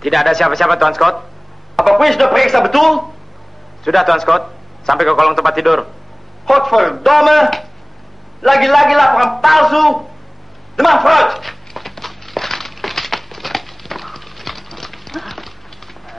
Tidak ada siapa-siapa, Tuan Scott. Apa kue sudah periksa betul? Sudah, Tuan Scott. Sampai ke kolong tempat tidur. Godverdomme! Lagi-lagi laporan palsu. Demam, Freud!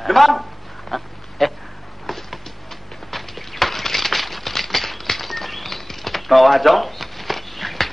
Demam, Oh, Acong.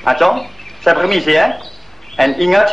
Acong, saya permisi ya. And ingat,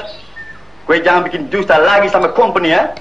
gue jangan bikin dusta lagi sama company ya.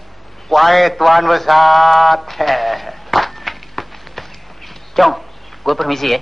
Wahai Tuan Besar. Cong, gue permisi ya.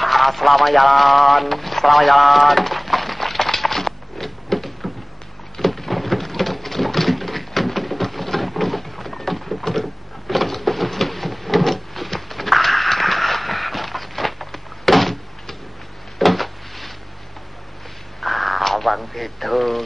Ah, selamat jalan. Selamat jalan. Abang Pitung.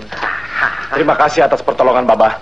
Terima kasih atas pertolongan Baba.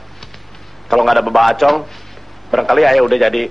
Kalau nggak ada Baba Acong, barangkali ayah udah jadi.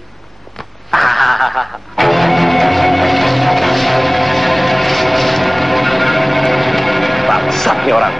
Bangsat nih orang.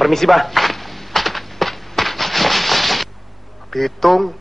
Permisi, Bah. Pitung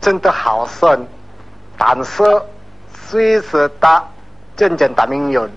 真的好胜，但是虽是大真正大名人。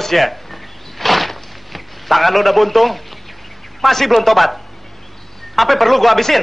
Belum mampus ya. Tangan lu udah buntung, masih belum tobat. Apa perlu gua habisin?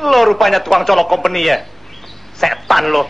Lo rupanya tukang colok company ya. Setan lo.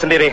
Sendiri.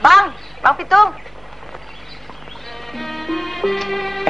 Bang, Bang Pitung.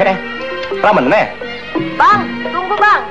Eh, eh, ramen nih. Bang, tunggu bang.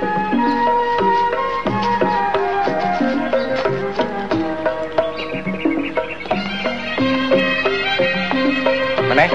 Mana?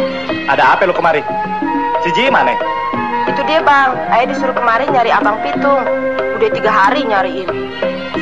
Ada apa lu kemari? Si Ji mana? Dia bang, Ayah disuruh kemari nyari abang Pitung. Udah tiga hari nyariin.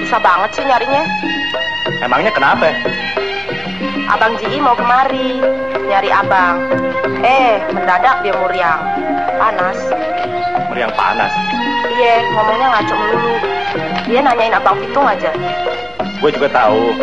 Susah banget sih nyarinya. Emangnya kenapa? Abang Ji mau kemari nyari abang. Eh, mendadak dia muriang. Panas. Meriang panas. Iya, ngomongnya ngaco melulu. Dia nanyain abang Pitung aja. Gue juga tahu.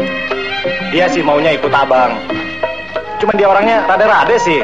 Dia sih maunya ikut abang. Cuman dia orangnya rada-rada sih.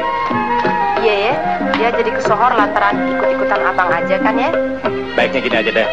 Iya ya, dia jadi kesohor lantaran ikut-ikutan abang aja kan ya? Baiknya gini aja deh.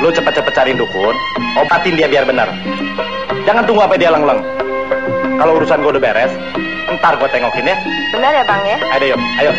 Lu cepet-cepet cariin dukun, obatin dia biar benar. Jangan tunggu sampai dia leng-leng. Kalau urusan gue udah beres, ntar gue tengokin ya. Benar ya bang ya? Ayo, yuk, ayo.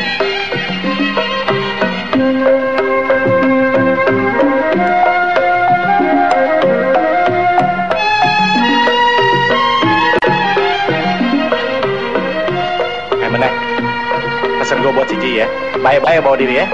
Pesen gue buat Cici ya. Baik-baik bawa diri ya.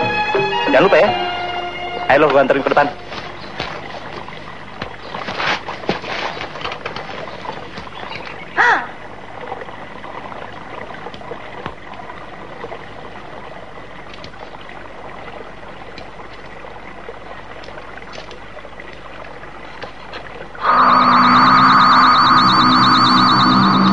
Jangan lupa ya. Ayo lo gue anterin ke depan.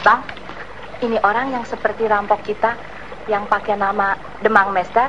Bang, ini orang yang seperti rampok kita yang pakai nama Demang Mester.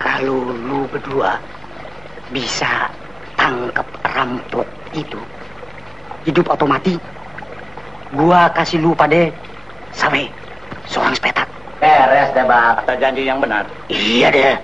Kalau lu berdua bisa tangkap rampok itu, hidup atau mati, gua kasih lu pada sampai seorang sepetak. Beres deh, Bang. Kata janji yang benar. Iya deh.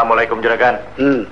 Assalamualaikum juragan. Hmm.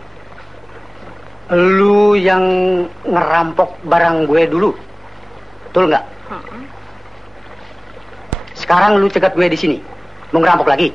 Lu yang ngerampok barang gue dulu, betul nggak? Sekarang lu cegat gue di sini, mau ngerampok lagi?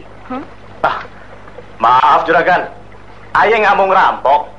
Maaf juragan. Ayah nggak mau ngerampok.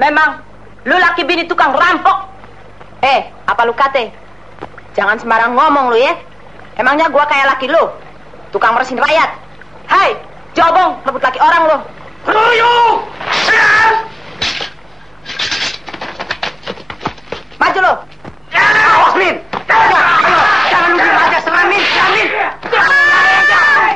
Memang, lu laki bini tukang rampok. Eh, apa lu kate? Jangan sembarang ngomong lu ya. Emangnya gua kayak laki lu? Tukang meresin rakyat. Hai, jobong, rebut laki orang lu. Ayo! Maju lu. Awas,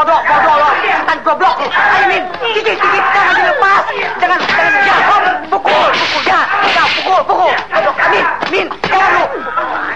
bodoh, bodoh lo, setan goblok! Ayo, Min! Gigit, gigit, jangan dilepas! Jangan, jangan, ya, hop, pukul, pukul, ya, ya, pukul, pukul! Goblok, Min, Min, jangan lu!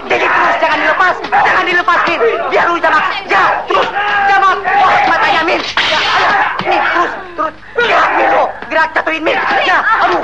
Gigit terus, jangan dilepas, jangan dilepas, Min! Biar lu jamak, ya, terus, jamak! Wah, matanya, Min! Ya, ayo, Min, terus, terus! Gerak, Min, lu! Gerak, jatuhin, Min! Ya, aduh!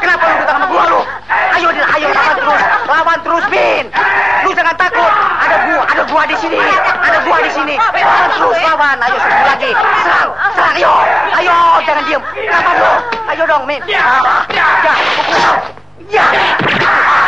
Kenapa lu ketang sama gua, lu? Ayo, Din, ayo, lawan terus! Lawan terus, Min! Lu jangan takut! Ada gua, ada gua di sini! Ada gua di sini! Lawan terus, lawan! Ayo, satu lagi! Serang! Serang, ayo! Ayo, jangan diem! Lawan lu! Ayo dong, Min! Ah, Ya, pukul! Ya!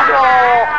Aduh!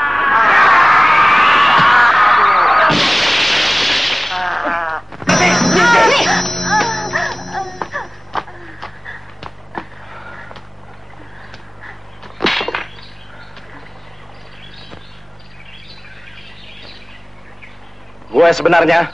Gue sebenarnya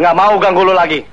nggak mau ganggu lu lagi.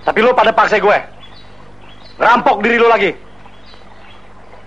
Tapi lu pada paksa gue. Ngerampok diri lu lagi.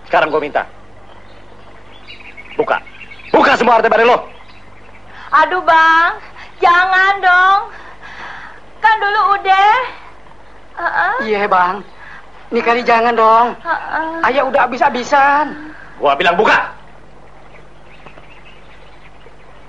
Sekarang gue minta. Buka. Buka semua harta bari lu. Aduh, Bang. Jangan dong. Kan dulu udah. Heeh. Iya, Bang. Ini kali jangan dong. heeh. Ayah udah habis-habisan. Gua bilang buka.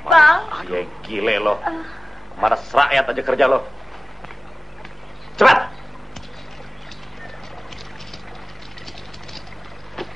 Bang. Ya gile lo. Mana rakyat aja kerja lo. Cepat.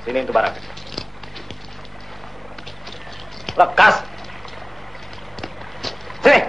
Sini itu barang. Lekas. Sini.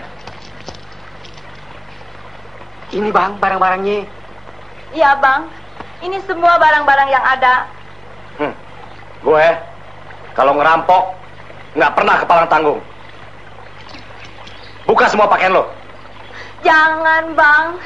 Ini, Bang, barang-barangnya. Iya, Bang. Ini semua barang-barang yang ada. Hmm. Gue kalau ngerampok nggak pernah kepala tanggung. Buka semua pakaian lo. Jangan, Bang.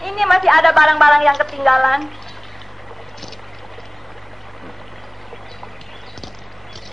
Ini masih ada barang-barang yang ketinggalan.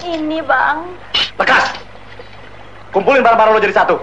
Ini, Bang. Lekas. Kumpulin barang-barang lo jadi satu.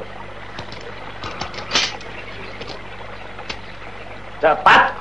Cepat.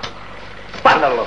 Bandel lo.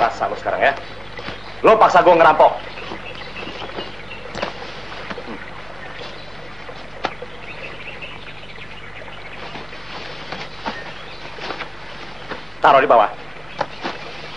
Rasa lo sekarang ya. Lo paksa gue ngerampok. Taruh di bawah.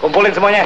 Kumpulin semuanya.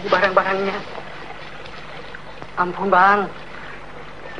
Ini barang-barangnya. Ampun, Bang.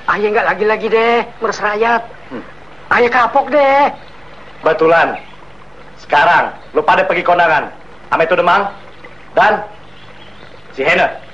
Ayah nggak lagi-lagi deh, meres rakyat. Hmm. Ayah kapok deh. Betulan. Sekarang lo pada pergi kondangan. Sama itu Demang dan si Hena.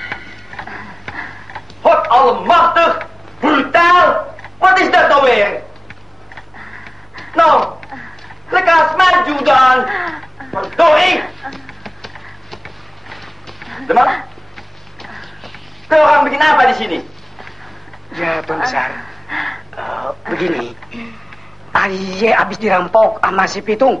Sama si Pitung.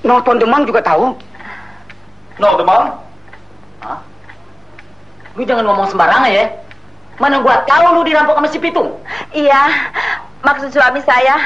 No, Tuan Demang juga tahu. No, Demang. Hah? Lu jangan ngomong sembarangan ya. Mana gua tahu lu dirampok sama si Pitung. Iya, maksud suami saya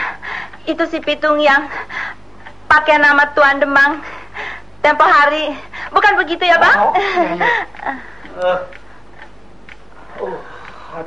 itu si Pitung yang pakai nama Tuan Demang tempo hari. Bukan begitu ya, Bang? Oh, oh, Oh,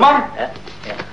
Demang.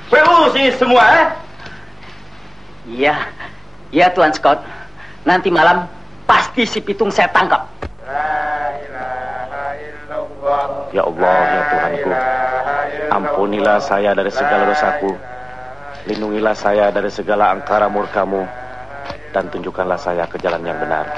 Gue urus ini semua, eh? Iya. Iya, Tuan Scott. Nanti malam pasti si Pitung saya tangkap. Ya Allah, ya Tuhanku. Ampunilah saya dari segala dosaku. Lindungilah saya dari segala angkara murkamu. Dan tunjukkanlah saya ke jalan yang benar.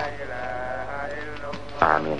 Amin.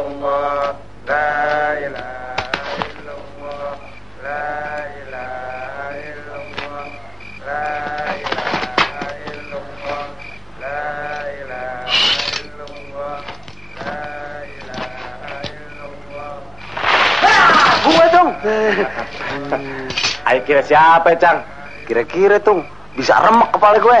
Kira siapa, Cang? Kira-kira tuh bisa remek kepala gue.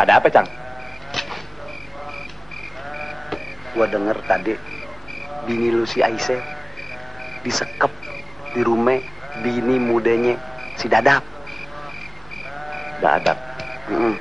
Ada apa, Cang? Gue denger tadi bini lu si Aisyah disekep di rumah bini mudanya si Dadap. Dadap. Mm-mm.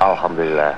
Alhamdulillah.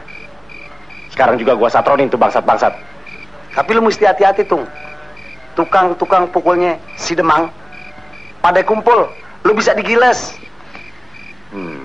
Sekarang juga gua satronin tuh bangsat-bangsat. Tapi lu mesti hati-hati tuh. Tukang-tukang pukulnya si Demang pada kumpul, lu bisa digiles. Hmm.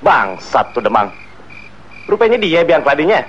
Bangsat tuh Demang. Rupanya dia biang keladinya.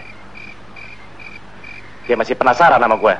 Dia masih penasaran sama gue.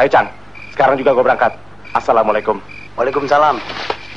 Ayo Cang, sekarang juga gue berangkat. Assalamualaikum. Waalaikumsalam.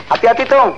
Hati-hati tuh.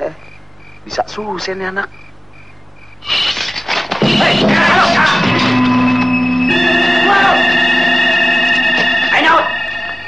Eh, bisa susah nih anak. Ayo,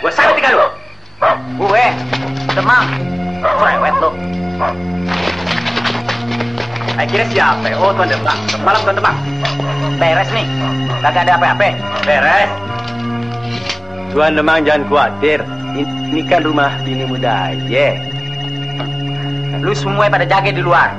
gue sabit tiga lu. Gue, Demang, cerewet lu. Ayo kira siapa? Oh, Tuan Demang. Malam Tuan Demang. Beres nih. Kagak ada apa-apa. Beres. Tuan Demang jangan khawatir. Ini kan rumah bini muda aja. Lu semua pada jaga di luar.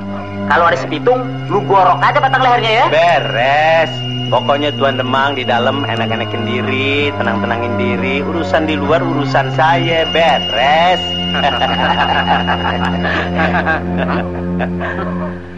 Kalau ada sepitung, lu gorok aja batang lehernya ya. Beres. Pokoknya Tuan Demang di dalam enak-enakin diri, tenang-tenangin diri. Urusan di luar urusan saya. Beres.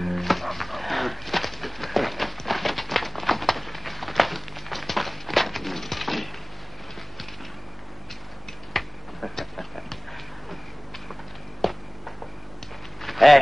eh,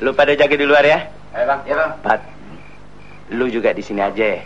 lu pada jaga di luar ya? Ayo bang, ya bang. Pat, lu juga di sini aja.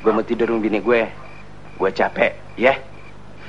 Gue mau tidur rumah bini gue. Gue capek, ya.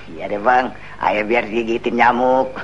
Iya deh bang, ayah biar digigitin nyamuk.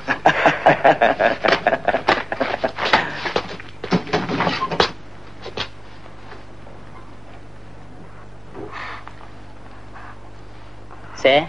Se,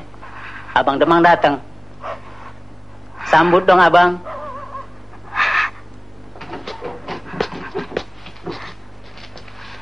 abang Demang datang. Sambut dong abang.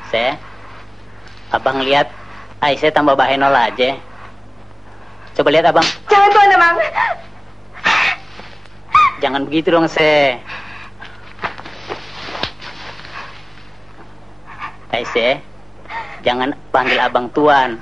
Se, abang lihat Aisyah tambah bahenol aja. Coba lihat abang. Jangan Tuan Demang. Jangan begitu dong, Se. Aisyah, jangan panggil abang Tuan.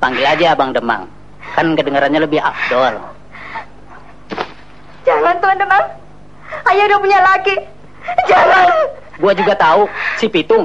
Panggil aja abang Demang. Kan kedengarannya lebih afdol. Jangan Tuan Demang. Ayah udah punya laki. Jangan. Gua juga tahu si Pitung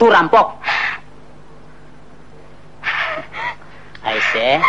tuh rampok. Aisyah,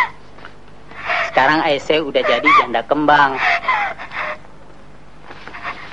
sekarang Aisyah udah jadi janda kembang.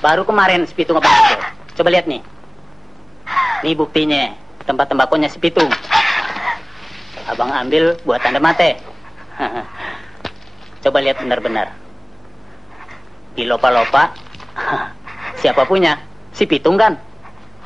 Baru kemarin si Pitung abang ambil. Coba lihat nih. Nih buktinya, tempat tembakonya si. Abang ambil buat tanda mate. Coba lihat benar-benar. Di lopa-lopa, siapa punya? Si Pitung kan?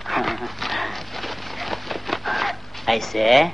Aisyah.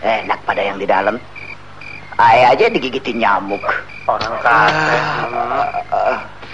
Enak pada yang di dalam. Ayah aja digigitin nyamuk. Orang kafir.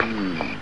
Hmm.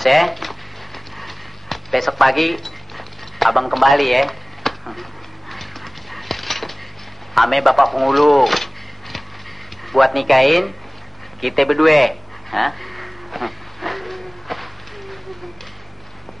Se, besok pagi abang kembali ya. Ame bapak pengulu. Buat nikahin kita berdua. Hah?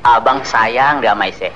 Abang sayang dia sama Ise.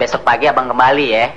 Besok pagi abang kembali ya.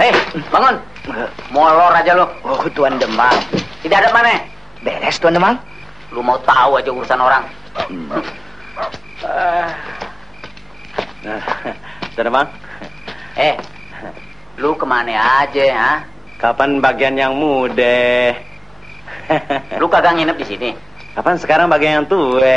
Hei, bangun. Molor aja lu. Oh, Tuan Demang. Tidak ada mana? Beres, Tuan Demang. Lu mau tahu aja urusan orang. Demang, Eh, lu ke mana aja, ha? kapan bagian yang muda? Lu kagak nginep di sini. Kapan sekarang bagian yang tua?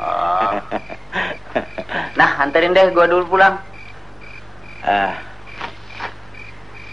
Oh. Nah, anterin deh gua dulu pulang. Ah.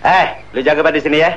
Eh, lu jaga pada di sini ya.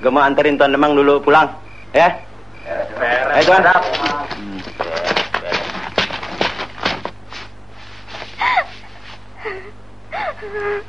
Gue mau anterin Tuan Demang dulu pulang, ya. Eh, Tuan. Hmm. Ha ha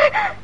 ha!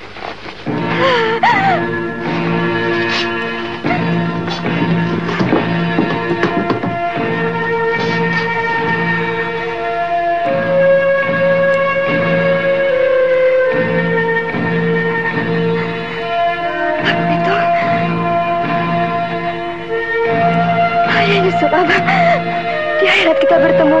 Akhirat kita bertemu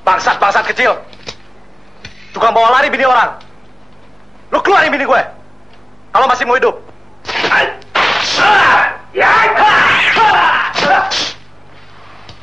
Bangsat-bangsat kecil. Tukang bawa lari bini orang. Lu keluarin bini gue. Kalau masih mau hidup.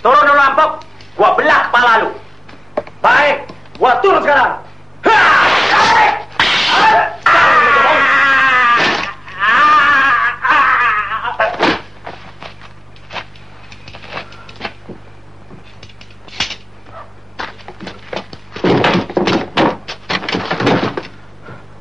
Turun dulu ampok, gua belah kepala lu. Baik, gua turun sekarang.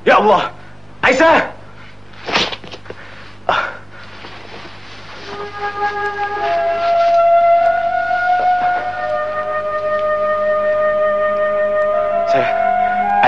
Ya Allah, Aisyah.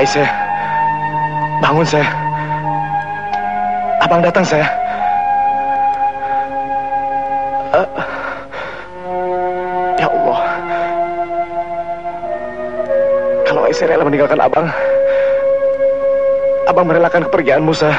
Aisyah, bangun saya. Abang datang saya. Eh, ya Allah. Kalau Aisyah rela meninggalkan abang, abang merelakan kepergian Musa.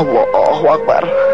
Allahu Akbar. Lebih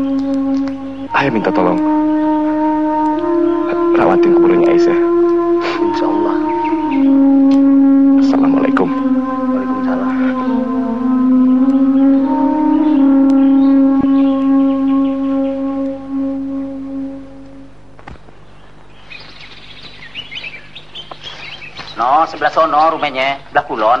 rumahnya, sebelah kulon.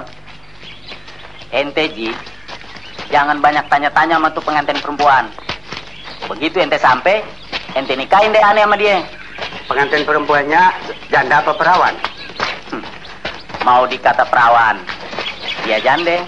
Ente Ji, jangan banyak tanya-tanya sama tuh pengantin perempuan. Begitu ente sampai, ente nikahin deh aneh sama dia. Pengantin perempuannya janda apa perawan? Mau dikata perawan, dia jande.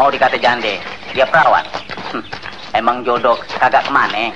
Mau dikata jande, dia perawan. Hmm, Emang jodoh kagak ke mana?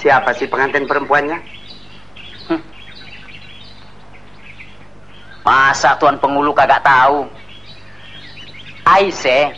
Siapa sih pengantin perempuannya? Masa tuan pengulu kagak tahu? Aisyah,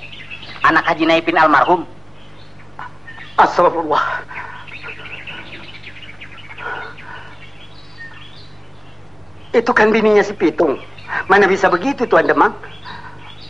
anak Haji Naipin almarhum. Astagfirullah. Itu kan bininya si Pitung. Mana bisa begitu Tuan Demang?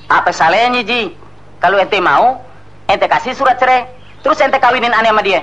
Apa salahnya Ji? Kalau ente mau, ente kasih surat cerai. Terus ente kawinin aneh sama dia.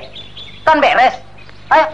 Kan beres. Ayo.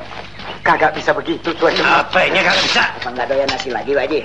Kagak bisa begitu Tuan Demang. Apanya kagak bisa? Emang nggak doyan nasi lagi, Pak Haji?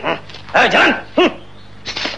Ayo jalan. Hmm.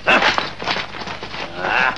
Ah. Ah.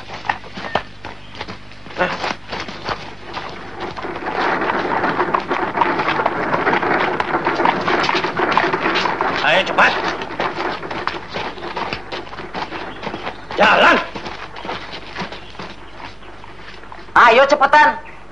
Ayo cepat. Jalan. Ayo cepetan.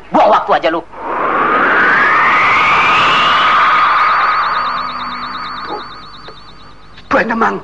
Buang waktu aja lu. Tuan Demang.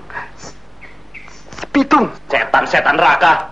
Si Pitung. Setan-setan neraka.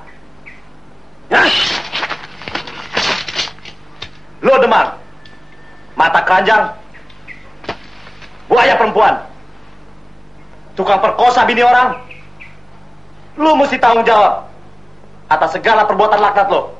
Ya? Lo demar. Mata keranjang. Buaya perempuan. Tukang bini orang. Lu mesti tanggung jawab atas segala perbuatan laknat lo.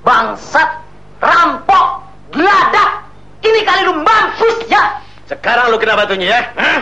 Bangsat, rampok, geladak. Ini kali lu mampus ya. Sekarang lu kena batunya ya. Hah?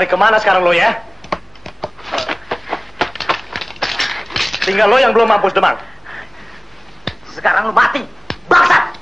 Lari ke mana sekarang lo ya? Tinggal lo yang belum mampus demang. Sekarang lu mati. Bangsat.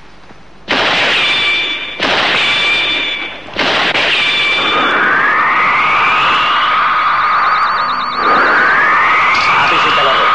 Habisin calon lo.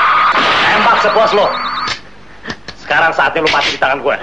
Tembak sepuas lo. Sekarang saatnya lo mati di tangan gue.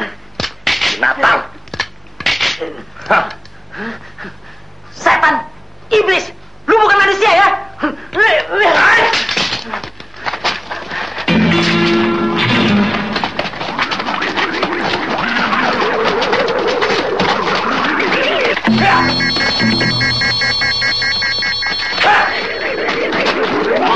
Binatang.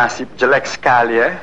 Nasib jelek sekali ya.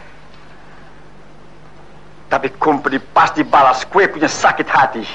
Tapi company pasti balas kue punya sakit hati.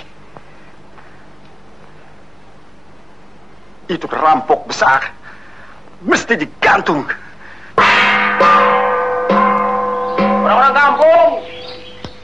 Itu perampok besar. Mesti digantung. Orang-orang kampung,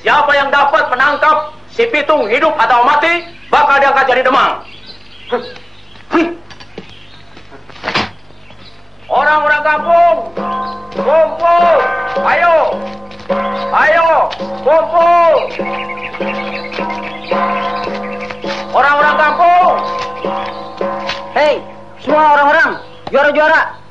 siapa yang dapat menangkap si Pitung hidup atau mati, bakal diangkat jadi demang.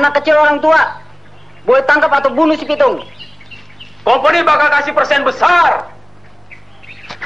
Anak kecil orang tua, boleh tangkap atau bunuh si Pitung. company bakal kasih persen besar.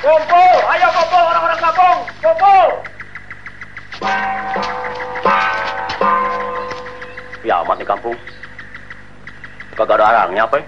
Kumpul, ayo kumpul orang-orang kampung, kumpul. Ya amat nih kampung. Kagak ada orangnya apa ya?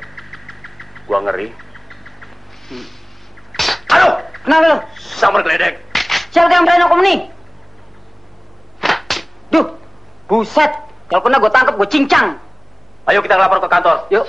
Gua ngeri. Aduh, Kenapa lu? samar geledek. Siapa yang berani hukum nih? Duh, buset. Kalau kena gue tangkap, gue cincang. Ayo kita lapor ke kantor. Yuk.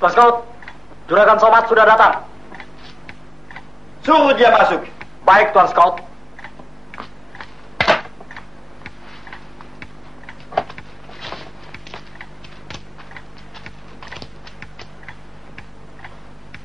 Tuan Scout, Juragan Somat sudah datang. Suruh dia masuk. Baik, Tuan Scout.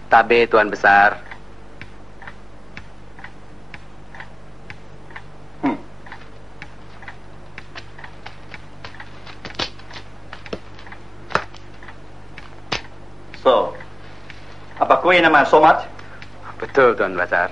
Tabe Tuan Besar. So, apa kue nama Somat? Betul Tuan Besar.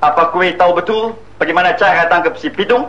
Apa kue tahu betul bagaimana cara tangkap si Pitung?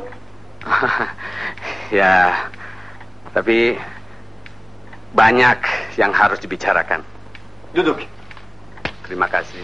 ya, tapi banyak yang harus dibicarakan. Duduk. Terima kasih.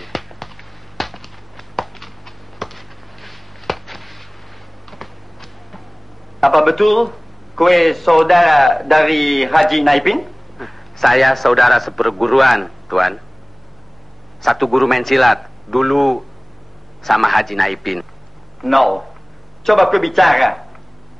Apa betul kue saudara dari Haji Naipin? Saya saudara seperguruan, Tuan. Satu guru main silat. Dulu sama Haji Naipin. No. Coba kau bicara.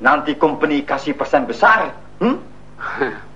Nanti company kasih persen besar. Hmm?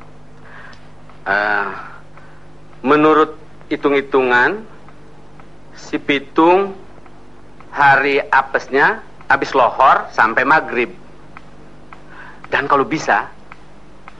Eh, menurut hitung-hitungan, si Pitung hari apesnya habis lohor sampai maghrib. Dan kalau bisa,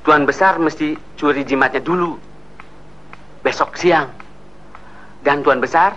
Tuan Besar mesti curi jimatnya dulu. Besok siang. Dan Tuan Besar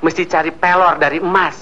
mesti cari pelor dari emas.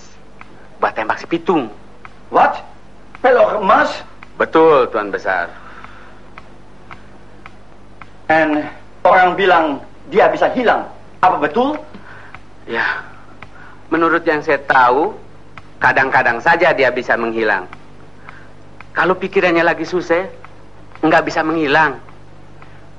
Buat tembak si Pitung. What? Pelor emas? Betul, Tuan Besar. And orang bilang dia bisa hilang. Apa betul? Ya, menurut yang saya tahu, kadang-kadang saja dia bisa menghilang. Kalau pikirannya lagi susah, nggak bisa menghilang.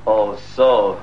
Oh, so.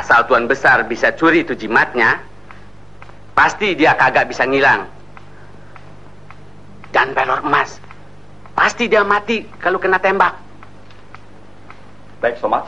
Asal Tuan Besar bisa curi itu jimatnya, pasti dia kagak bisa ngilang. Dan pelor emas, pasti dia mati kalau kena tembak. Baik, Somat.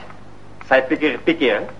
Saya pikir-pikir.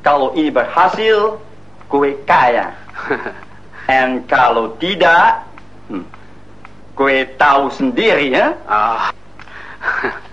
Kalau ini berhasil, kue kaya. And kalau tidak, hmm, kue tahu sendiri ya. Ah.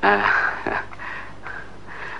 Ah.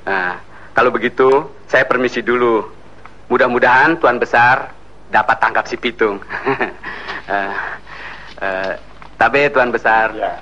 Ah, kalau begitu, saya permisi dulu. Mudah-mudahan Tuan Besar dapat tangkap si Pitung. Ah, Eh, tabe Tuan Besar. Ya.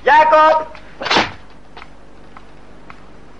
Jacob!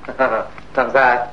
Tuan Besar.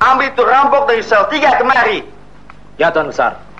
Ambil itu rampok dari sel 3 kemari. Ya, Tuan Besar.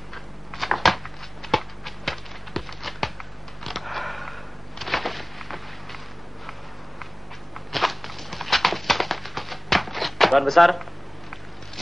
Tuan Besar,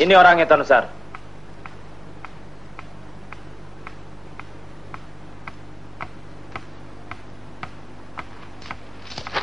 ini orangnya Tuan Besar.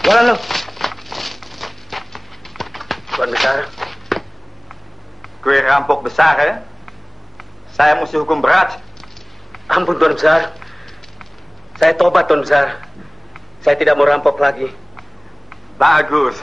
Jalan lu. Tuan Besar. Kue rampok besar ya. Saya mesti hukum berat. Ampun Tuan Besar. Saya tobat Tuan Besar. Saya tidak mau rampok lagi. Bagus.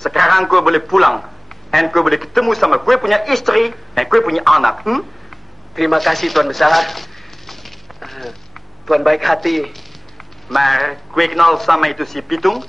Sekarang kue boleh pulang. Dan kue boleh ketemu sama kue punya istri dan kue punya anak. Hmm? Terima kasih Tuan Besar. Eh, Tuan baik hati. Mar, kue kenal sama itu si Pitung?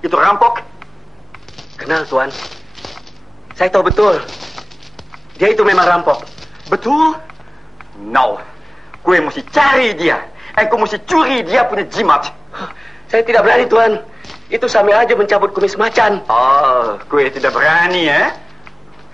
Itu rampok? Kenal Tuan. Saya tahu betul. Dia itu memang rampok. Betul? No. Kue mesti cari dia. Dan kue mesti curi dia punya jimat. Saya tidak berani Tuan. Itu sama aja mencabut kumis macan. Oh, kue tidak berani ya?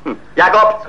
Hmm. Jacob,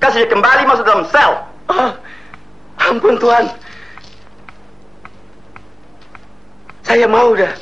kasih kembali masuk dalam sel. Oh, ampun Tuan. Saya mau dah.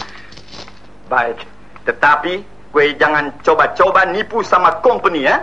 Baik, tetapi kue jangan coba-coba nipu sama company ya.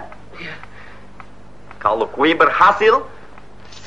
Kalau kue berhasil,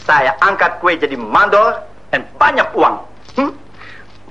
saya angkat kue jadi mandor dan banyak uang. Hmm?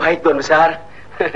Baik Tuan Besar.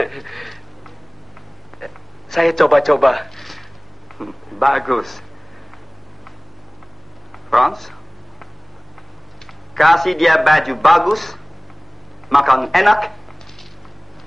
Saya coba-coba. Bagus. Kasih dia baju bagus, makan enak,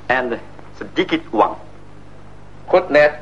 and sedikit uang. Goed, net.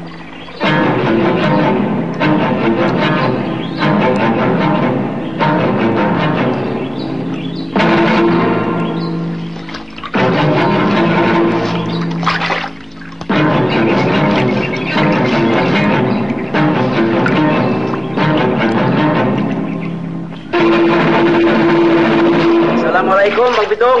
Assalamualaikum Bang Pitung.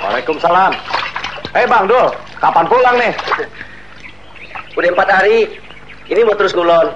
Waalaikumsalam. Eh Bang Dul, kapan pulang nih? Udah empat hari. Ini mau terus ngulon.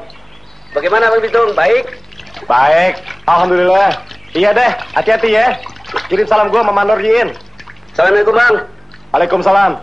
Bagaimana Bang Pitung? Baik? Baik, Alhamdulillah. Iya deh, hati-hati ya. Kirim salam gua sama Mandor Jiin. Assalamualaikum Bang. Waalaikumsalam.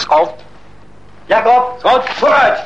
Dat is Pitung, Scout. Jacob, Scout, vooruit!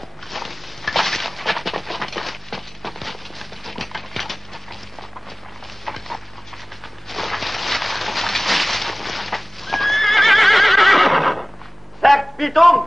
Sek Pitung,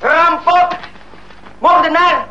rampok, moordenaar,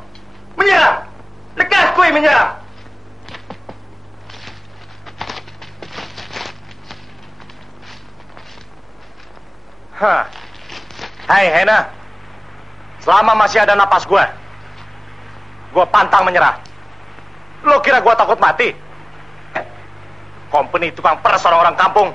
menyerah! Lekas kue menyerah! Hah. Hai Hena, selama masih ada napas gue, gue pantang menyerah. Lo kira gue takut mati? Company tukang peres orang-orang kampung.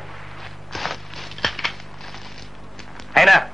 Hena,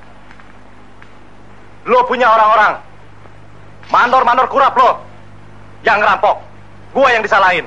lo punya orang-orang, mandor-mandor kurap lo, yang ngerampok. Gue yang disalahin.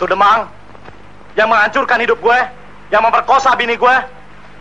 Tuh Demang, yang menghancurkan hidup gue, yang memperkosa bini gue,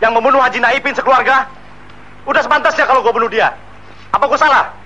yang membunuh Haji Naipin sekeluarga. Udah sepantasnya kalau gue bunuh dia. Apa gue salah?